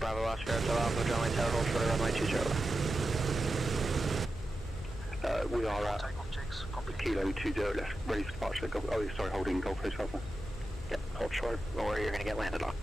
Bravo Oscar, Hotel Alpha, John Wayne Tower, hold for runway 20 left. Uh, we are at Takeoff checks complete. Kilo 20 left, ready for departure. Golf, oh, sorry, holding Golf House Alpha. Yep, hold short, or you're going to get landed on.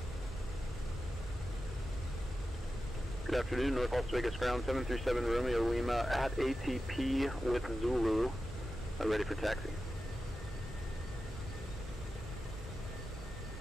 Good afternoon, North Las Vegas ground 737 Romeo Lima at ATP with Zulu, uh, ready for taxi.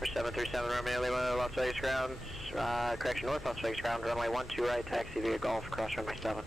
737 Romeo Lima, Las Vegas ground, uh, correction, North Las Vegas ground, runway 12 right, taxi via Golf, cross runway 7.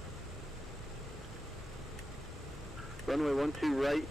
Runway 12 right,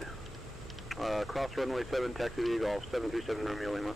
uh, cross runway 7, taxi via Golf, 737 Romeo Lima.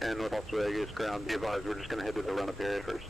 And North Las Vegas ground, be advised, we're just going to head to the run-up area first.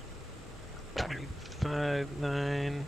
65.9.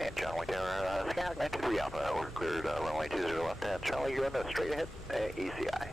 And John Wayne Tower, uh, Scout 93 Alpha, we're cleared uh, runway 20 left hand. Charlie, you're in the straight ahead, uh, ECI.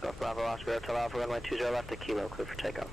Golf Bravo Oscar Hotel Alpha, runway 20 left at Kilo, clear for takeoff.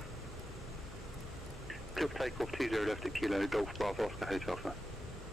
Clear for takeoff 20 left at Kilo, Golf Bravo Oscar Hotel Alpha.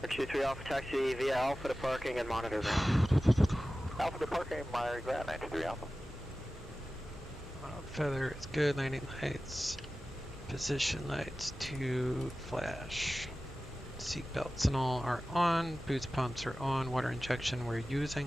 23 Alpha taxi via Alpha to parking and monitor them. Alpha to parking, my ground 93 Alpha. Feather is good, landing lights, position lights, two flash. Seat belts and all are on, boost pumps are on, water injection we're using.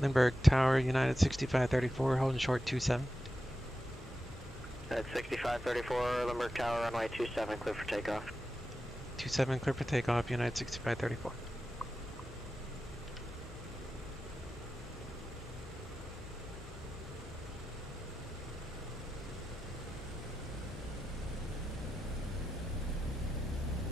Lindbergh Tower, United 6534, holding short 27. At 6534, Lindbergh Tower, runway 27, clear for takeoff. 27 clear for takeoff, United 6534.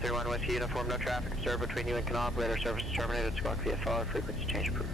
For 531 Whiskey Uniform, no traffic observed between you and can operator. Service terminated. Squawk VFR. Frequency change approved.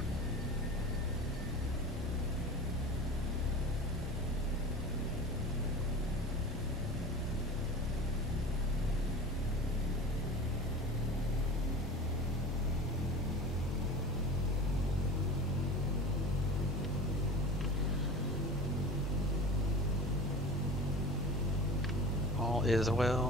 All is well.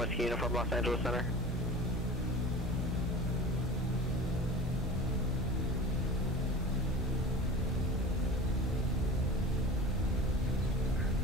Whiskey Uniform, Los Angeles Center.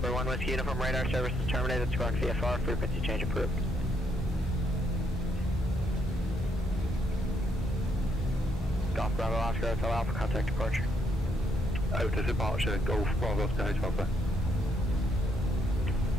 For 1 Whiskey Uniform, radar service is terminated. Squawk VFR. Frequency change approved. Golf Bravo Oscar Hotel Alpha, contact departure. Out to departure, Golf Bravo Oscar Hotel Alpha.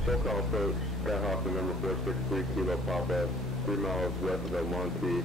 SoCal approach, Skyhawk number 463 Kilo Papa, 3 miles west of El Monte,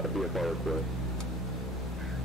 a VFR request.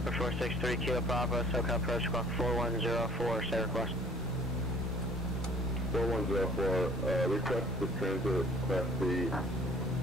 463 Kilo Bravo, SoCal approach, squawk 4104, say request. 4104, uh, request to transit Class C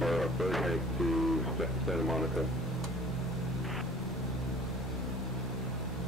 or a Burbank to Santa Monica.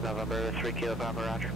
November 3 Kilo Papa, roger.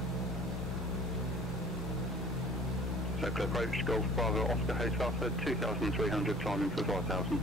Circle approach, Golf Bravo Oscar Hotel Alpha, 2,300 climbing for 5,000.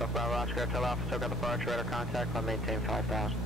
Golf Bravo Oscar Hotel Alpha, SoCal departure, radar contact, climb maintain 5000.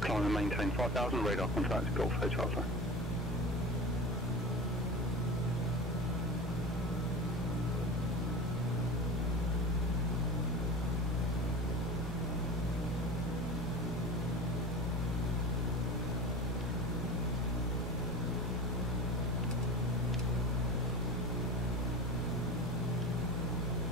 Climb and maintain 5,000, radar contact, Golf Hotel Alpha.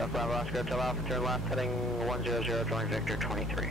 Golf Bravo Oscar Hotel Alpha, turn left, heading 100, join Victor 23.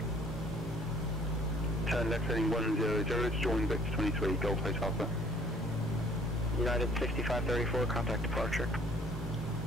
Turn left heading 100 to join Victor 23, Golf Hotel Alpha. United 6534, contact departure.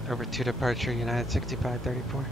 Over to departure, United 6534.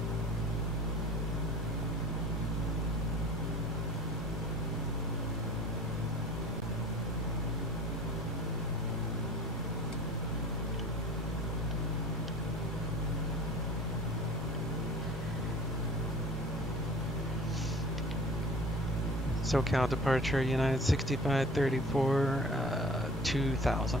SoCal departure, United 65 34, uh, 2000.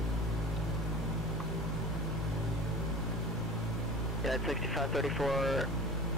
United 65 34,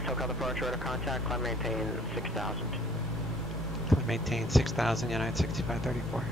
SoCal departure, out of contact, climb maintain 6000. Climb maintain 6000, United 65 34.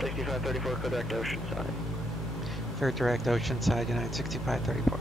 6534, clear direct ocean side. Clear direct Oceanside, United 6534.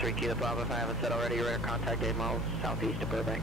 Three Kilo Bravo, if I haven't said already, radar contact 8 miles southeast of Burbank.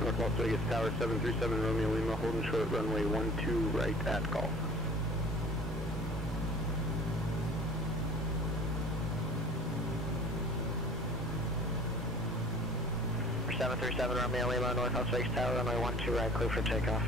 North Las Vegas Tower 737 Romeo Lima, holding short runway 12 right at golf. 737 Romeo Lima, North Las Vegas Tower, runway 12 right, clear for takeoff.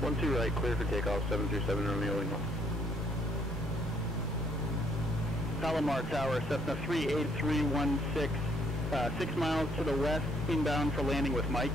One two right, clear for takeoff, 737 Romeo Lima. Palomar Tower, Cessna 38316, uh, 6 miles to the west, inbound for landing with Mike.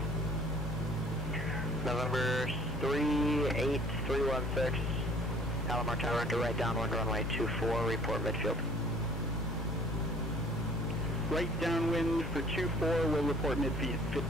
November 38316, Palomar Tower, enter right downwind, runway 24, report midfield. Right downwind for 24, will report midfield.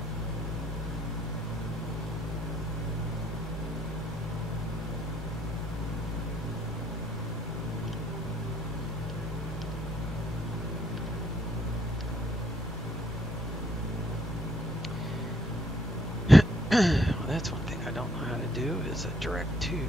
well, that's one thing I don't know how to do is a direct to.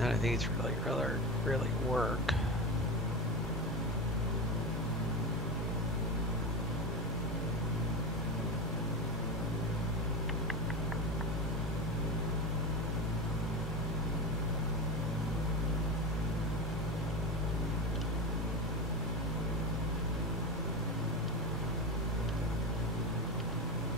None of these really, really, really work.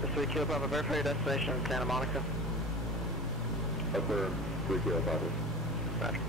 The 3 Kilo Bravo, verify your destination in Santa Monica. Upper 3 Kilo Bravo. Roger.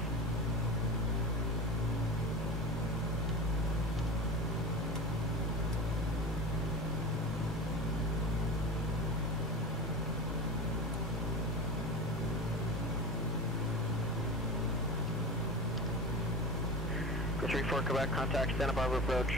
3-4 Quebec, contact Santa Barbara approach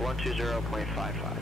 120.55.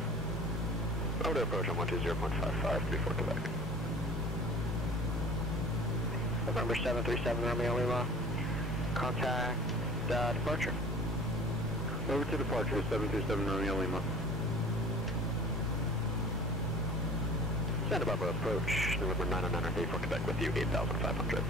Over to approach on 120.55, 34 Quebec. November 737 Romeo Lima, contact uh, departure. Over to departure, 737 Romeo Lima. Santa Barbara approach, November 90934 Quebec with you, 8,500.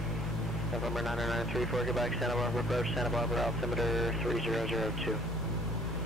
November 90934 Quebec, Santa Barbara approach, Santa Barbara altimeter 3002.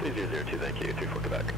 3002, thank you, 34 Quebec.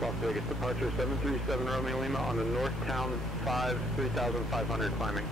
Las Vegas departure, 737 Romeo Lima on the North Town 5, 3,500 climbing.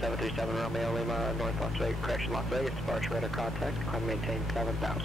737 Romeo Lima, North Las Vegas, correction Las Vegas, departure radar contact, climb maintain 7000.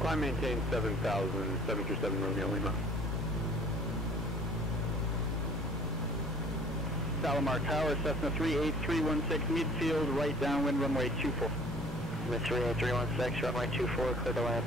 Climb maintain 7,000, 737 Romeo Lima. Palomar Tower, Cessna 38316, midfield, right downwind, runway 24. Mid 38316, runway 24, clear to land.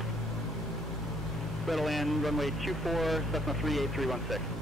To land, runway 24, Cessna 38316.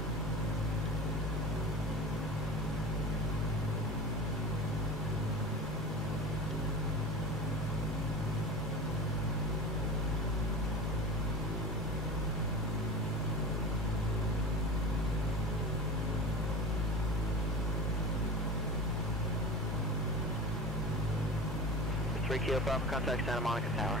3 Kilo contact Santa Monica Tower.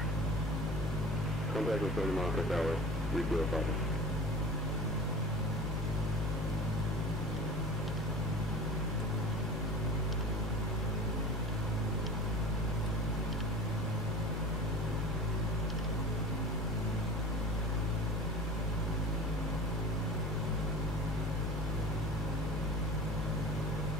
Contact with Santa Monica Tower, 3 Kilo Papa.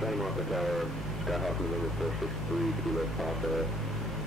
Santa Monica Tower, 463, Kilo Papa,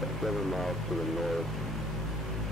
at 7 miles to the north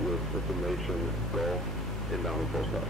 with Information Gulf, inbound full stop.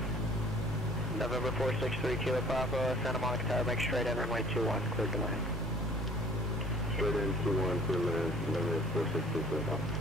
November 463 Kilo Papa, Santa Monica Tower, make straight in runway 21, cleared to land. Straight in, 2-1, clear land, November 463 Kilo Papa.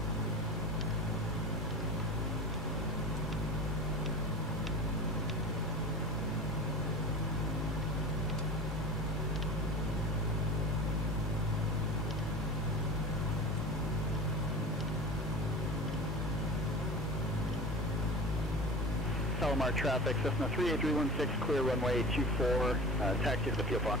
Palomar traffic, Cessna 38316, clear runway 24, uh, taxi to the fuel pond.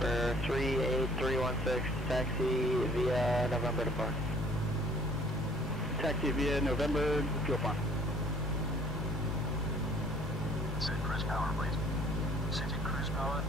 For 38316, taxi via November depart. Taxi via November, fuel pond. Set cruise power, please. Setting cruise power.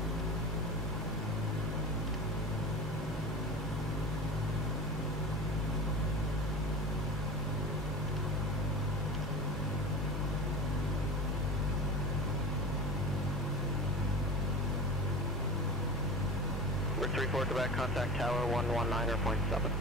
We're 34 Quebec, contact Tower 119.7.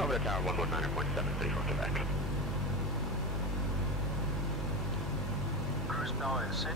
Over to Tower 119.7, 34 Quebec. Cruise power is set.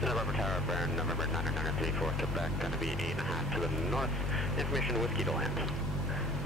November Tower, Baron, November 9934 Quebec, gonna be 8.5 to the north. Information Whiskey to land.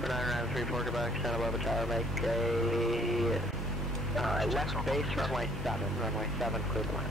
For 9934 Quebec, Santa Barbara Tower, make a uh, left base runway 7, runway 7, clear to land.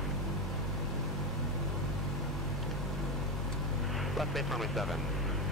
Left base runway 7,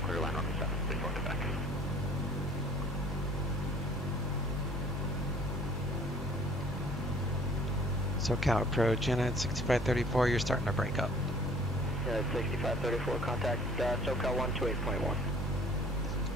clear land runway 7, 34 Quebec. SoCal approach, Unit 6534, you're starting to break up. Unit 6534, contact uh, SoCal 128.1.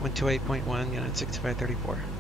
128.1, Unit 6534.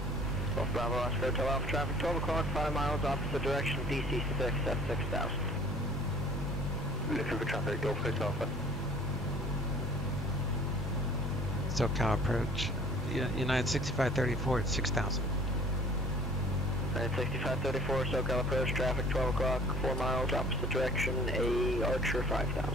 Golf Bravo, Oscar Hotel Alpha traffic, 12 o'clock, 5 miles, opposite direction, DC 6 at 6000. Looking for traffic, Golf Hotel Alpha. SoCal approach, United 6534 at 6,000. United 6534, SoCal approach, traffic 12 o'clock, 4 miles, opposite direction, A Archer 5000.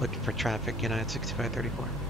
Looking for traffic, United 6534.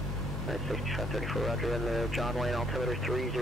Unit 6534, roger, in the John Wayne altimeter 3000.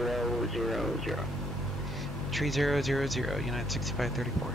3000, United 6534.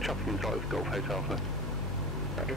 Traffic inside of Golf Hotel Alpha. Roger.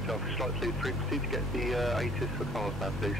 Hotel for speed frequency to get the uh, ATIS for cars there, please.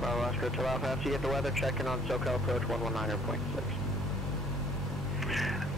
Bravo Oscar to Alpha. After you get the weather, check in on SoCal approach 119.6.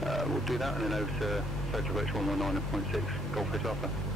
Uh, we'll do that and then over to Approach 119.6, Golf Hotel Alpha.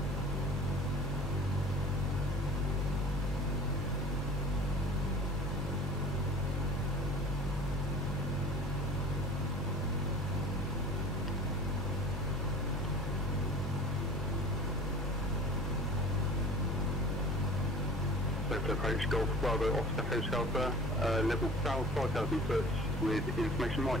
Local approach Golf Bravo Oscar Hotel Alpha, uh, level 5,000 foot with information mic.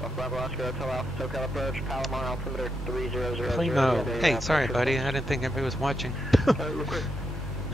Golf Bravo Oscar Hotel Alpha, SoCal approach, Palomar altimeter 3000. Primo. Hey, sorry, buddy. I didn't think anybody was watching.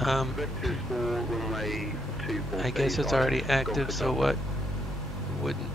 um, Vectors for runway 24. I guess it's already active, so what?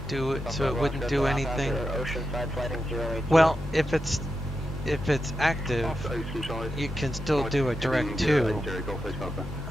Do it, so it wouldn't do anything. Oceanside flighting 082. Well, if it's if it's active, you can still do a direct two.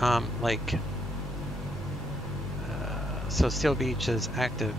Um, like, uh, so Seal Beach is active,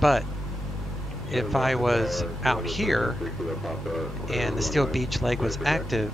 but if I was out here and the Seal Beach leg was active,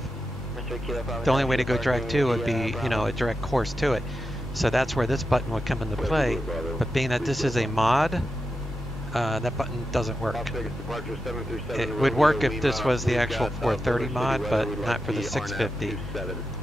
the only way to go direct to would be, you know, a direct course to it. So that's where this button would come into play. But being that this is a mod, uh, that button doesn't work. It would work if this was the actual 430 mod, but not for the 650.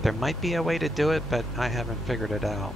There might be a way to do it, but I haven't figured it out.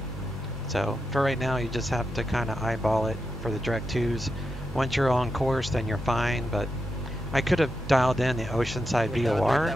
So for right now, you just have to kind of eyeball it for the direct twos. Once you're on course, then you're fine, but I could have dialed in the Oceanside VOR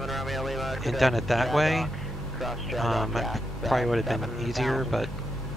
and done it that way. Um, it probably would have been easier, but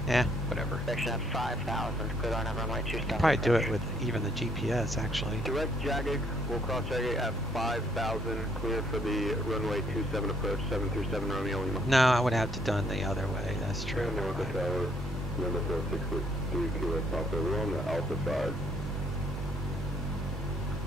eh, whatever. Section at 5,000, clear on runway 27. Probably do it with even the GPS, actually. Direct Jagged, we'll cross Jagged at 5,000, clear for the runway 27 approach, 737 Romeo Lima. No, I would have to done the other way, that's true. North Tower, number 463 QS Alpha, we're on the Alpha side.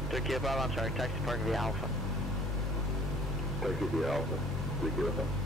Turkey above, I'm sorry, taxi park the Alpha. Taxi via Alpha, 3 QS Alpha.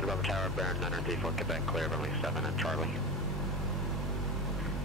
Bravo Tower, Baron 934, Quebec, clear runway 7 and Charlie.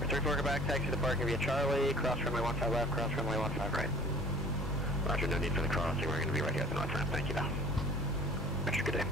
34 Quebec, taxi to the parking via Charlie, cross runway 15 left, cross runway 15 right. Roger, no need for the crossing, we're going to be right here at the north ramp, thank you now. Extra good day.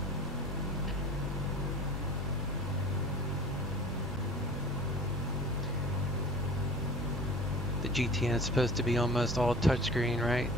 The GTN is supposed to be almost all touchscreen, right?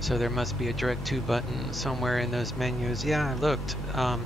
So there must be a direct to button somewhere in those menus. Yeah, I looked. Um,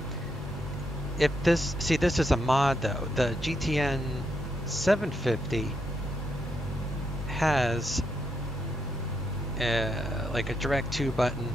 if this, see, this is a mod though. The GTN 750 has uh, like a direct to button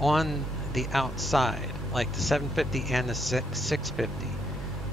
on the outside, like the 750 and the 650.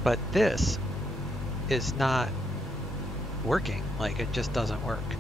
But this is not working. Like it just doesn't work.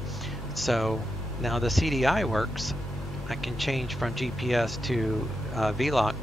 So now the CDI works. I can change from GPS to uh, VLOC,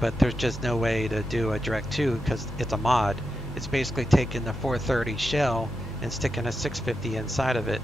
but there's just no way to do a direct to because it's a mod. It's basically taking the 430 shell and sticking a 650 inside of it.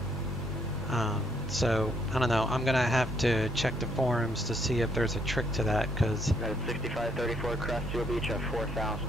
Um, so I don't know. I'm gonna have to check the forums to see if there's a trick to that because 6534 Cross Seal Beach at 4000.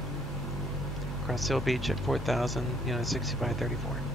Cross Seal Beach at 4,000, you know, 6534.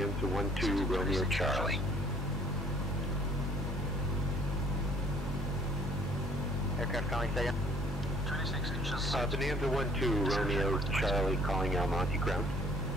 Down Bonanza 12 Romeo Charlie. Aircraft calling second. Uh, Bonanza 12 Romeo Charlie calling El Monte ground.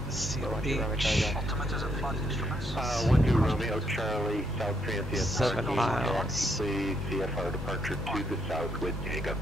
Seal One two Romeo Beach. Charlie Echo. Altimeters and flight instruments. Uh, 1 2 Romeo Charlie, South Transient. Seven Taxi, miles. Please, CFR departure to the south with Jacob.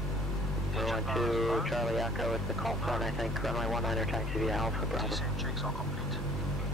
One two Charlie Echo is the call sign, I think. Runway 19er taxi via Alpha Bravo.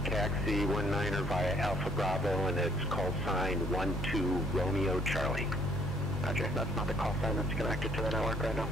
Taxi 19er via Alpha Bravo, and it's call sign 1 2 Romeo Charlie. Roger, that's not the call sign that's connected to the network right now.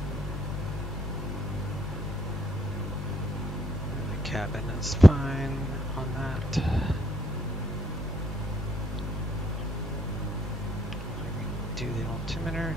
The cabin is fine on that. Do the altimeter.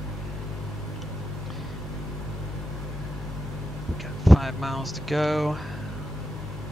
We Got five miles to go.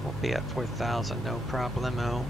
We'll be at 4,000, no problemo.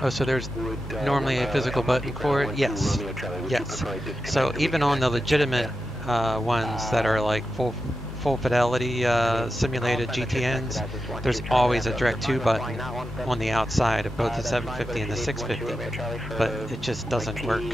Oh, so there's uh, normally a uh, physical button for it? Yes. Romeo Charlie, would you Yes. prefer I disconnect So even on the legitimate uh, ones that are like full full fidelity uh, simulated GTNs, there's always a direct to button on the outside of both the 750 and the 650, but it just doesn't work.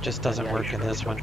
Just doesn't work in this one.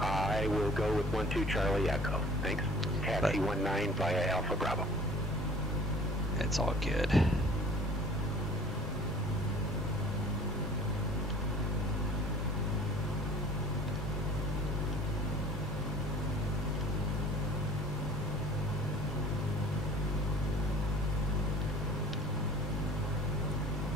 I will go with 1 2 Charlie Echo. Thanks. Taxi But- 19 via Alpha Bravo. It's all good.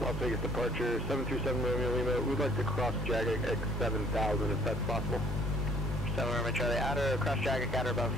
Las Vegas departure, 737 Romeo Lima. We'd like to cross Jagged X7000 if that's possible. So Romeo Charlie outer, cross jacket outer above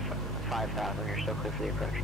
5,000. You're still clear for the approach.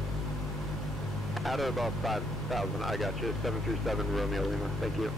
Out of about 5,000, I got you. 737 Romeo Lima. Thank you.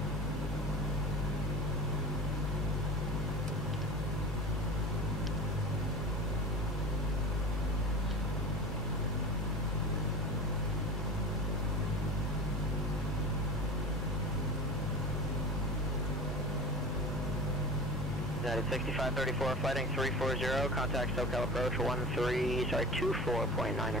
United 6534, flighting 340, contact SoCal approach 13, sorry, 24.9.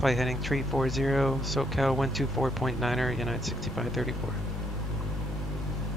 Flight heading 340, SoCal 124.9er, United 6534.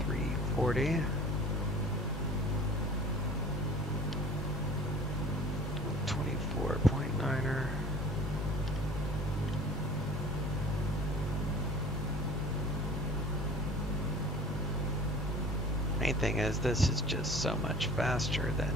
340. Twenty-four point niner. Main thing is this is just so much faster than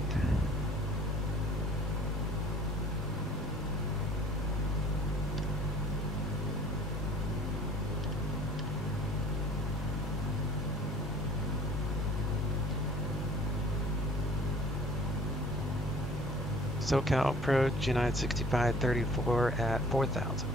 SoCal approach United 6534 at 4000.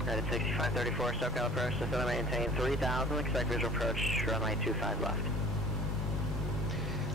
United 6534, SoCal approach, and maintain 3000, expect visual approach, runway 25 left.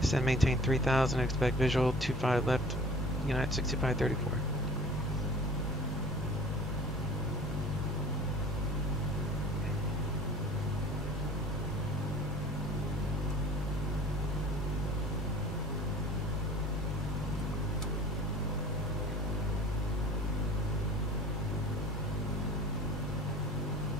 Descend maintain 3000, expect visual 25 left, United 6534.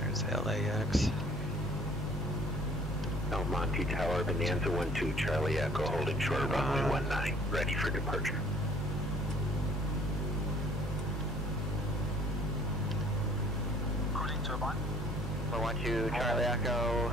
There's LAX. El Monte Tower, Bonanza 1 2 Charlie Echo, holding short of runway 19, ready for departure. Cooling turbine. Number 12, Charlie Echo,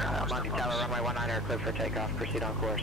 uh, Monte Tower, runway 19er, clear for takeoff, proceed on course.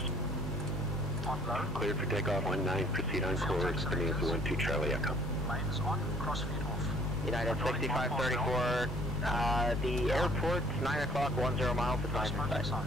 On. Cleared for takeoff 19, proceed on course, Bonanza 1 2 Charlie Echo. Mains on. Crossfeed off. United 6534, uh, the airport, 9 o'clock, 10 miles, advise Smoking inside.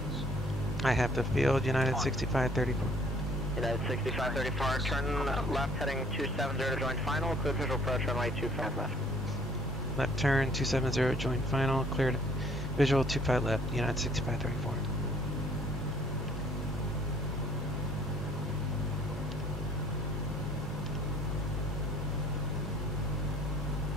I have the field United 6534. United 6534, turn left heading 270 to join final, clear visual approach runway 25 left. Left turn, 270, join final, cleared. Visual 25 left, United 6534.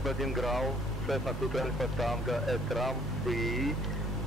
Grau, Cessna 212 Tango at ramp free,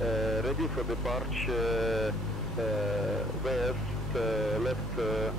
uh, ready for departure uh, west, uh, left uh,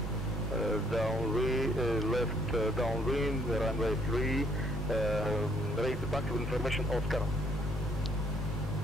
downwind, left downwind, runway 3, um, raise departure information Oscar.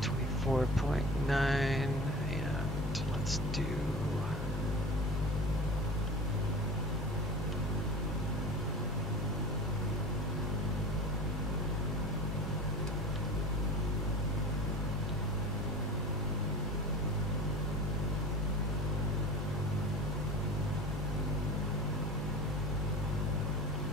24.9 and let's do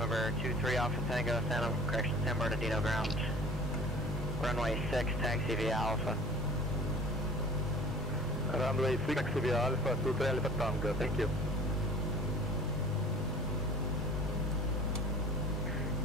November 23 Alpha Tango, Santa, correction, San Bernardino ground. Runway 6, Alpha. Runway 6 via Alpha 23 Alpha Tango, thank you.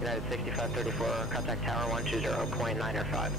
United 6534, contact tower 120.905.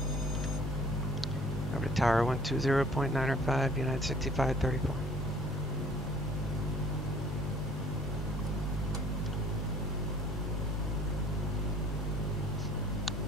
over to tower 120.905, United 6534.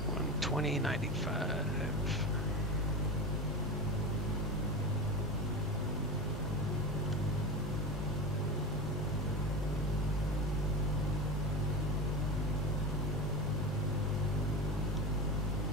One twenty ninety five.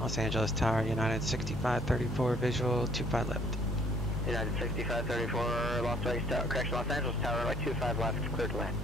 Los Angeles Tower, United 6534, visual 25 left. United 6534, Las Vegas Tower, correction, Los Angeles Tower, runway 25 left, clear to land.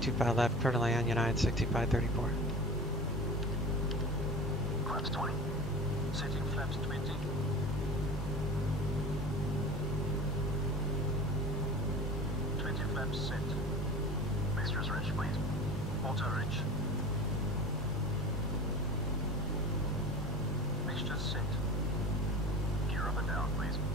25 left, clear to land, United 6534. Flaps 20. Setting flaps 20. Twenty flaps set.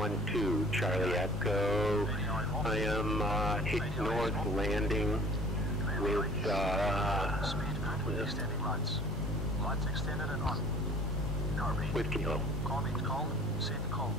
One two, Charlie Echo. I am uh, at North Landing with uh, extended lights. Lights extended and on. Norway. With Kilo. Call. in calm, send call.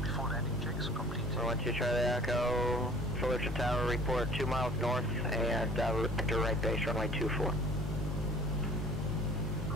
Before landing checks complete. Well, once you Charlie Echo, Solution Tower report two miles north and uh, enter right base runway two four.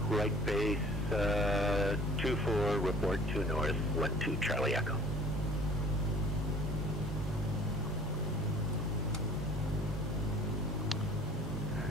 Right base uh, 2-4, report 2 north, 1-2, Charlie Echo.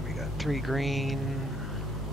We got three green.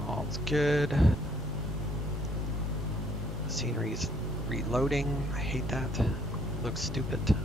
All's good. Scenery's reloading. I hate that. Looks stupid.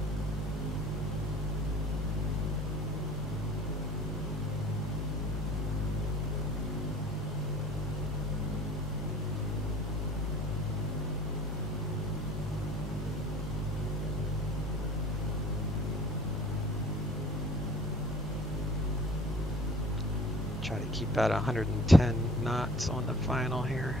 At 110 knots on the final here.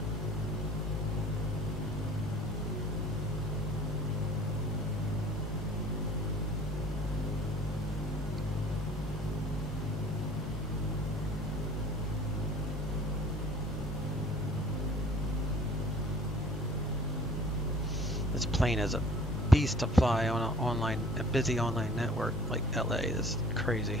Plane is a beast to fly on an online, a busy online network like LA is crazy.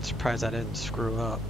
Surprised I didn't screw up.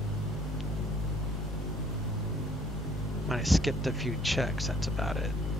Have skipped a few checks, that's about it.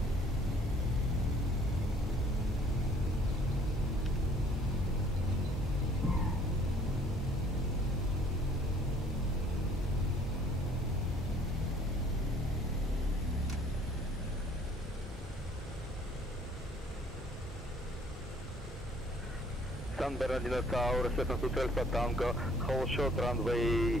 San Bernardino Tower, 72 Alpha Tango, hold short runway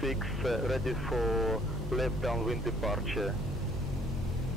6, uh, ready for left downwind departure.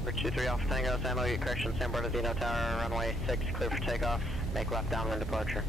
Bridge 23 Alpha Tango, San Diego, correction, San Bernardino Tower, runway 6, clear for takeoff, make left downwind departure.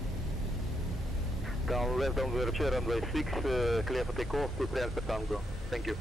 Down left downwind departure, runway 6, uh, clear for takeoff, 23 Alpha Tango. Thank you.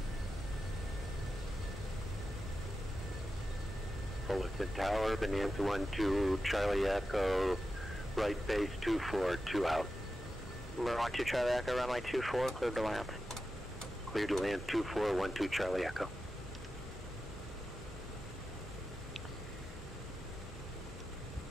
Fullerton Tower, Bonanza 1-2, Charlie Echo, right base 2-4, 2 out. Runway 2 Charlie Echo, runway 24, cleared to land. Clear to land 2-4, 1-2 Charlie Echo.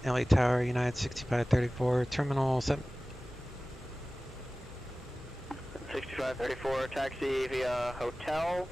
LA Tower, United 6534, Terminal 7. 6534, taxi via hotel,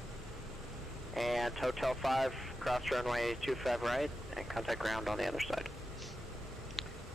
and hotel 5, cross runway 25 right, and contact ground on the other side.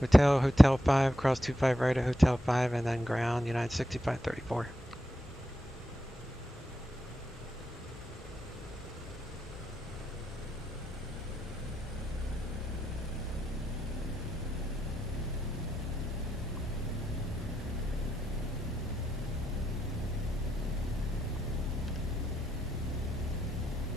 Hotel, Hotel 5, cross 25 right at Hotel 5, and then ground, United 6534.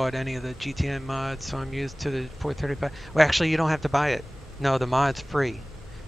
Bought any of the GTN mods, so I'm used to the 435. Well, actually, you don't have to buy it. No, the mod's free.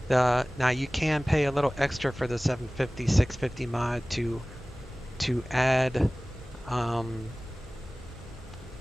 The now you can pay a little extra for the 750, 650 mod to to add um,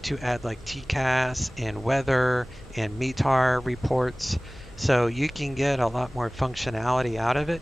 to add like TCAS and weather and METAR reports. So you can get a lot more functionality out of it.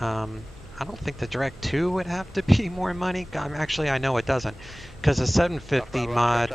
Um, I don't think the Direct 2 would have to be more money. Um, Actually, I know it doesn't. Because the 750 mod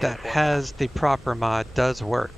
that has the proper mod does work.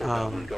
Um,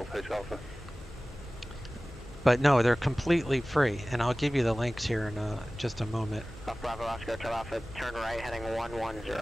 but no, they're completely free. And I'll give you the links here in uh, just a moment. Off Bravo Oscar, tail Alpha, turn right heading 110.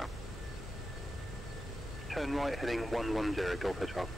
Turn right heading 110, Golf Edge Alpha.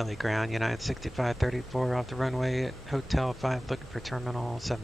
LA ground, United 6534 off the runway at Hotel 5 looking for Terminal 7.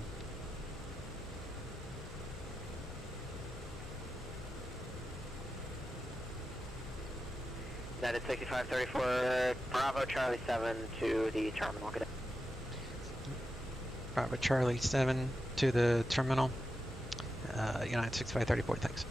United 6534, Bravo Charlie 7 to the terminal. Good. Bravo Charlie 7 to the terminal. Uh, United 6534, thanks.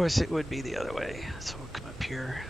Course it would be the other way, so we'll come up here.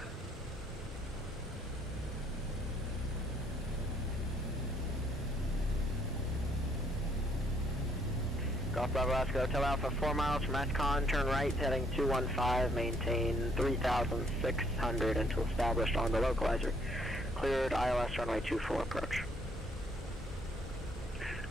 Golf Bravo Oscar, Hotel Alpha, 4 miles from Atcon, turn right, heading 215, maintain 3,600 until established on the localizer. Cleared ILS runway 24 approach.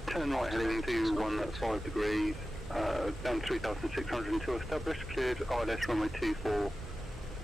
Turn right heading to 15 degrees, uh, down 3,600 until established, cleared ILS runway 24,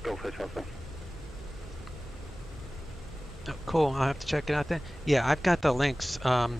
Golf Edge Alpha. Oh, cool, I'll have to check it out then. Yeah, I've got the links. Um,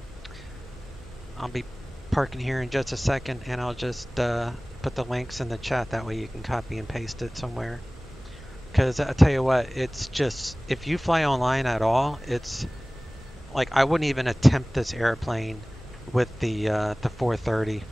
I'll be parking here in just a second and I'll just uh, put the links in the chat that way you can copy and paste it somewhere because I tell you what it's just if you fly online at all it's like I wouldn't even attempt this airplane with the uh, the 430.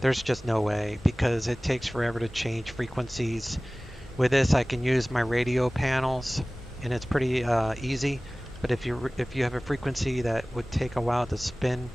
There's just no way because it takes forever to change frequencies. With this, I can use my radio panels, and it's pretty uh, easy. But if you if you have a frequency that would take a while to spin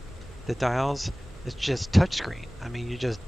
the dials, it's just touchscreen. I mean, you just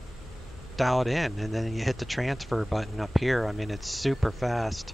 dial it in, and then you hit the transfer button up here. I mean, it's super fast.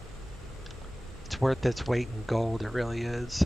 It's worth its weight in gold. It really is.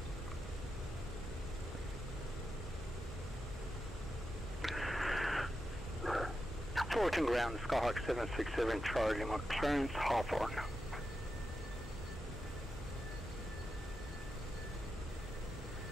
Fullerton ground, Skyhawk 767 charging on Clarence Hawthorne.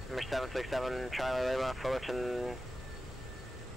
Number 767, Charlie Lima, Fullerton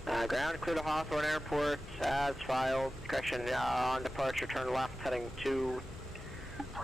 uh, ground, clear to Hawthorne Airport, as filed. Correction, uh, on departure, turn left, heading 2...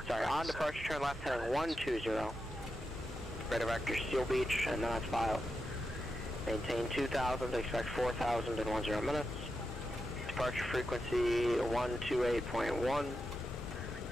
Sorry, on departure, turn left, heading 120. Radar vector, Seal Beach, and that's filed. Maintain 2,000, expect 4,000 in 10 minutes. Departure frequency 128.1,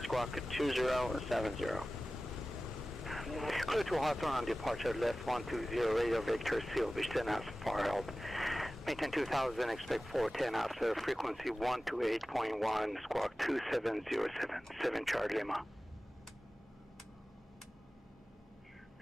squawk 2070. Clear to Hawthorne on departure left 120, radar vector, Seal Beach, 10 as filed. Maintain 2000, expect 410 after frequency 128.1, squawk 2707, 7 Charlie Lima.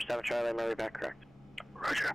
7 Charlie Lima, back correct. Roger.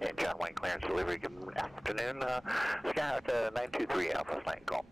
And John Wayne clearance delivery, good afternoon. Uh, uh, 923 Alpha flight call.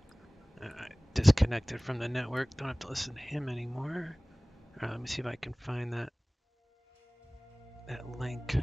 Disconnected from the network. Don't have to listen to him anymore. Alright, let me see if I can find that that link.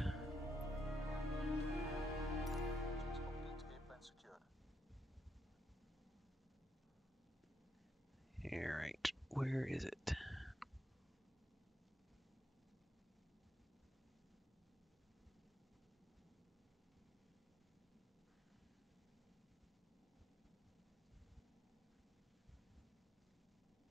Alright, where is it?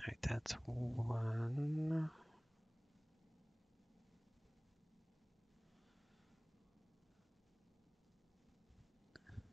Alright, that's one.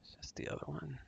It's just the other one.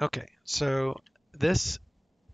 Okay, so this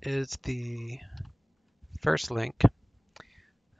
is the first link.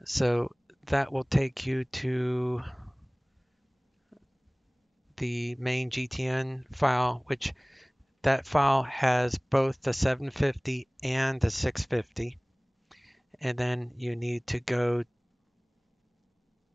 So that will take you to the main GTN file, which that file has both the 750 and the 650. And then you need to go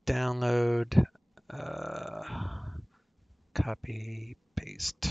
download, uh, copy, paste.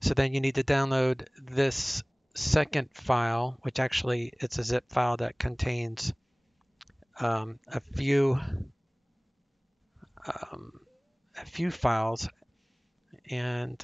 So then you need to download this second file, which actually it's a zip file that contains um, a few um, a few files and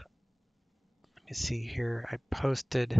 let me see here. I posted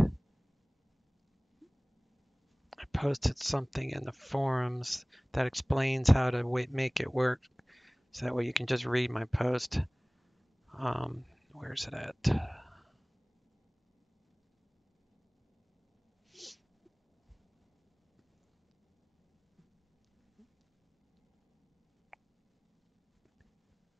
I posted something in the forums that explains how to wait, make it work. So that way you can just read my post. Um, where's it at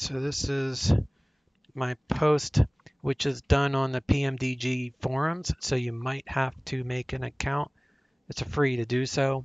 so this is my post, which is done on the PMDG forums. So you might have to make an account. It's free to do so.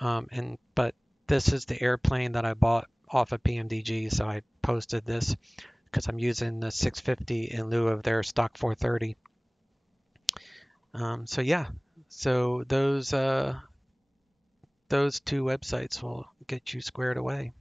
Um, and but this is the airplane that I bought off of PMDG, so I posted this because I'm using the 650 in lieu of their stock 430. Um, so yeah, so those uh, those two websites will get you squared away.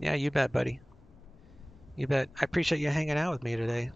Yeah, you bet, buddy. You bet. I appreciate you hanging out with me today.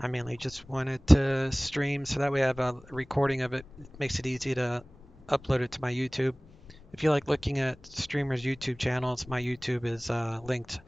I mainly just wanted to stream so that way I have a recording of it. It makes it easy to upload it to my YouTube. If you like looking at streamers' YouTube channels, my YouTube is uh, linked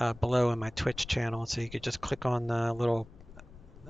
uh, below in my Twitch channel. So you could just click on the little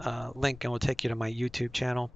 uh, link and it will take you to my YouTube channel.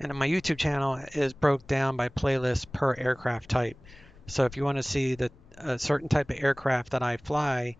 And my YouTube channel is broke down by playlist per aircraft type. So if you want to see the a certain type of aircraft that I fly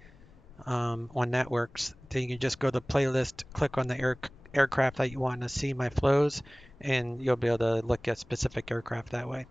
um, on networks, then you can just go to the playlist, click on the air, aircraft that you want to see my flows, and you'll be able to look at specific aircraft that way.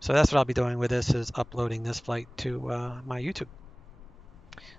So that's what I'll be doing with this is uploading this flight to uh, my YouTube.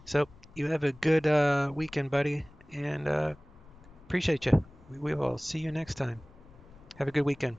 So you have a good uh, weekend, buddy, and uh, appreciate you. We will see you next time. Have a good weekend.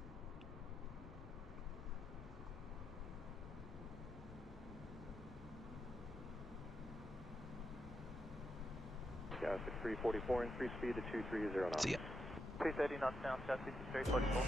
Sky 6344, increase speed to 230 knots. See ya. 330 knots down, Sky 6344.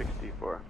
64.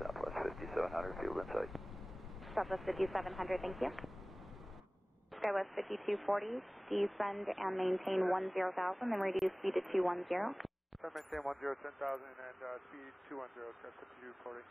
Southwest 5700, field insight. Southwest 5700, thank you. Skywest 5240, descend and maintain 10,000, then reduce speed to 210. Sun maintain 10, 10,000 and uh, speed 210, Sky 5240.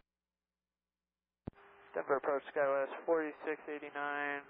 Denver approach Skywest 4689,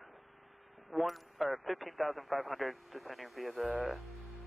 one or 15,500 descending via the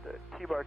the T-bar.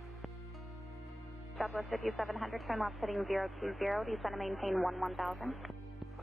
Southwest 5700, turn left heading 020, descend and maintain 1 1000.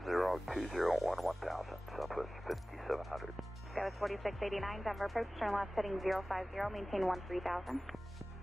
0201 1000, Southwest 5700. Skywest 4689, Denver approach, turn left heading 050, maintain 1 3000.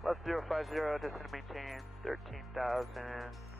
Left 050, descend and maintain 13,000,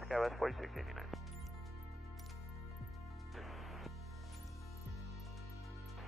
Skywest 4689.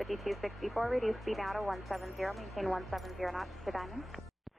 Fifty-two sixty-four, reduce speed now to one seven zero, maintain one seven zero knots to Diamond.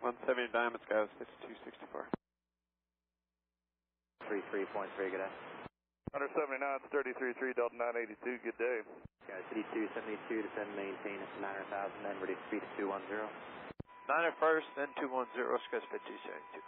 170 Diamond, Sky 5264. 33.3, good day. 170 knots, 33.3, Delta 982, good day. Sky City 272, descend and maintain 900,000, then reduce speed to 210. 9 at first, then 210, Sky 5272.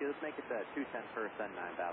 72, let's make it uh, 210 first, then 9,000.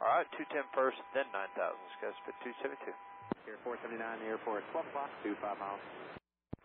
Alright, 210 first, then 9,000, Sky 5272. Here, 479, the airport, 12 o'clock, 25 miles.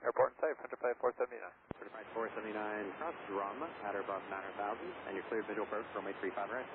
Airport and safe, 105 479. Certified 479, cross drum at or above 900,000, and your clear visual approach runway 35 right.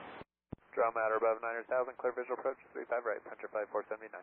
Drum at or above 900,000, clear visual approach, 35 right, 105 479.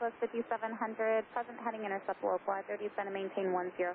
Plus 5700, present heading intercept localizer, descend and maintain 10,000.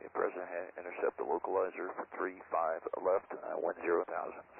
Okay, President, ha- intercept the localizer for 35 left, uh, 10,000,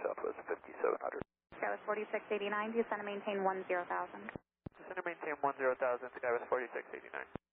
Southwest 5700. Skywest 4689, descend and maintain 10,000. Descend and maintain 10,000, Skywest 4689.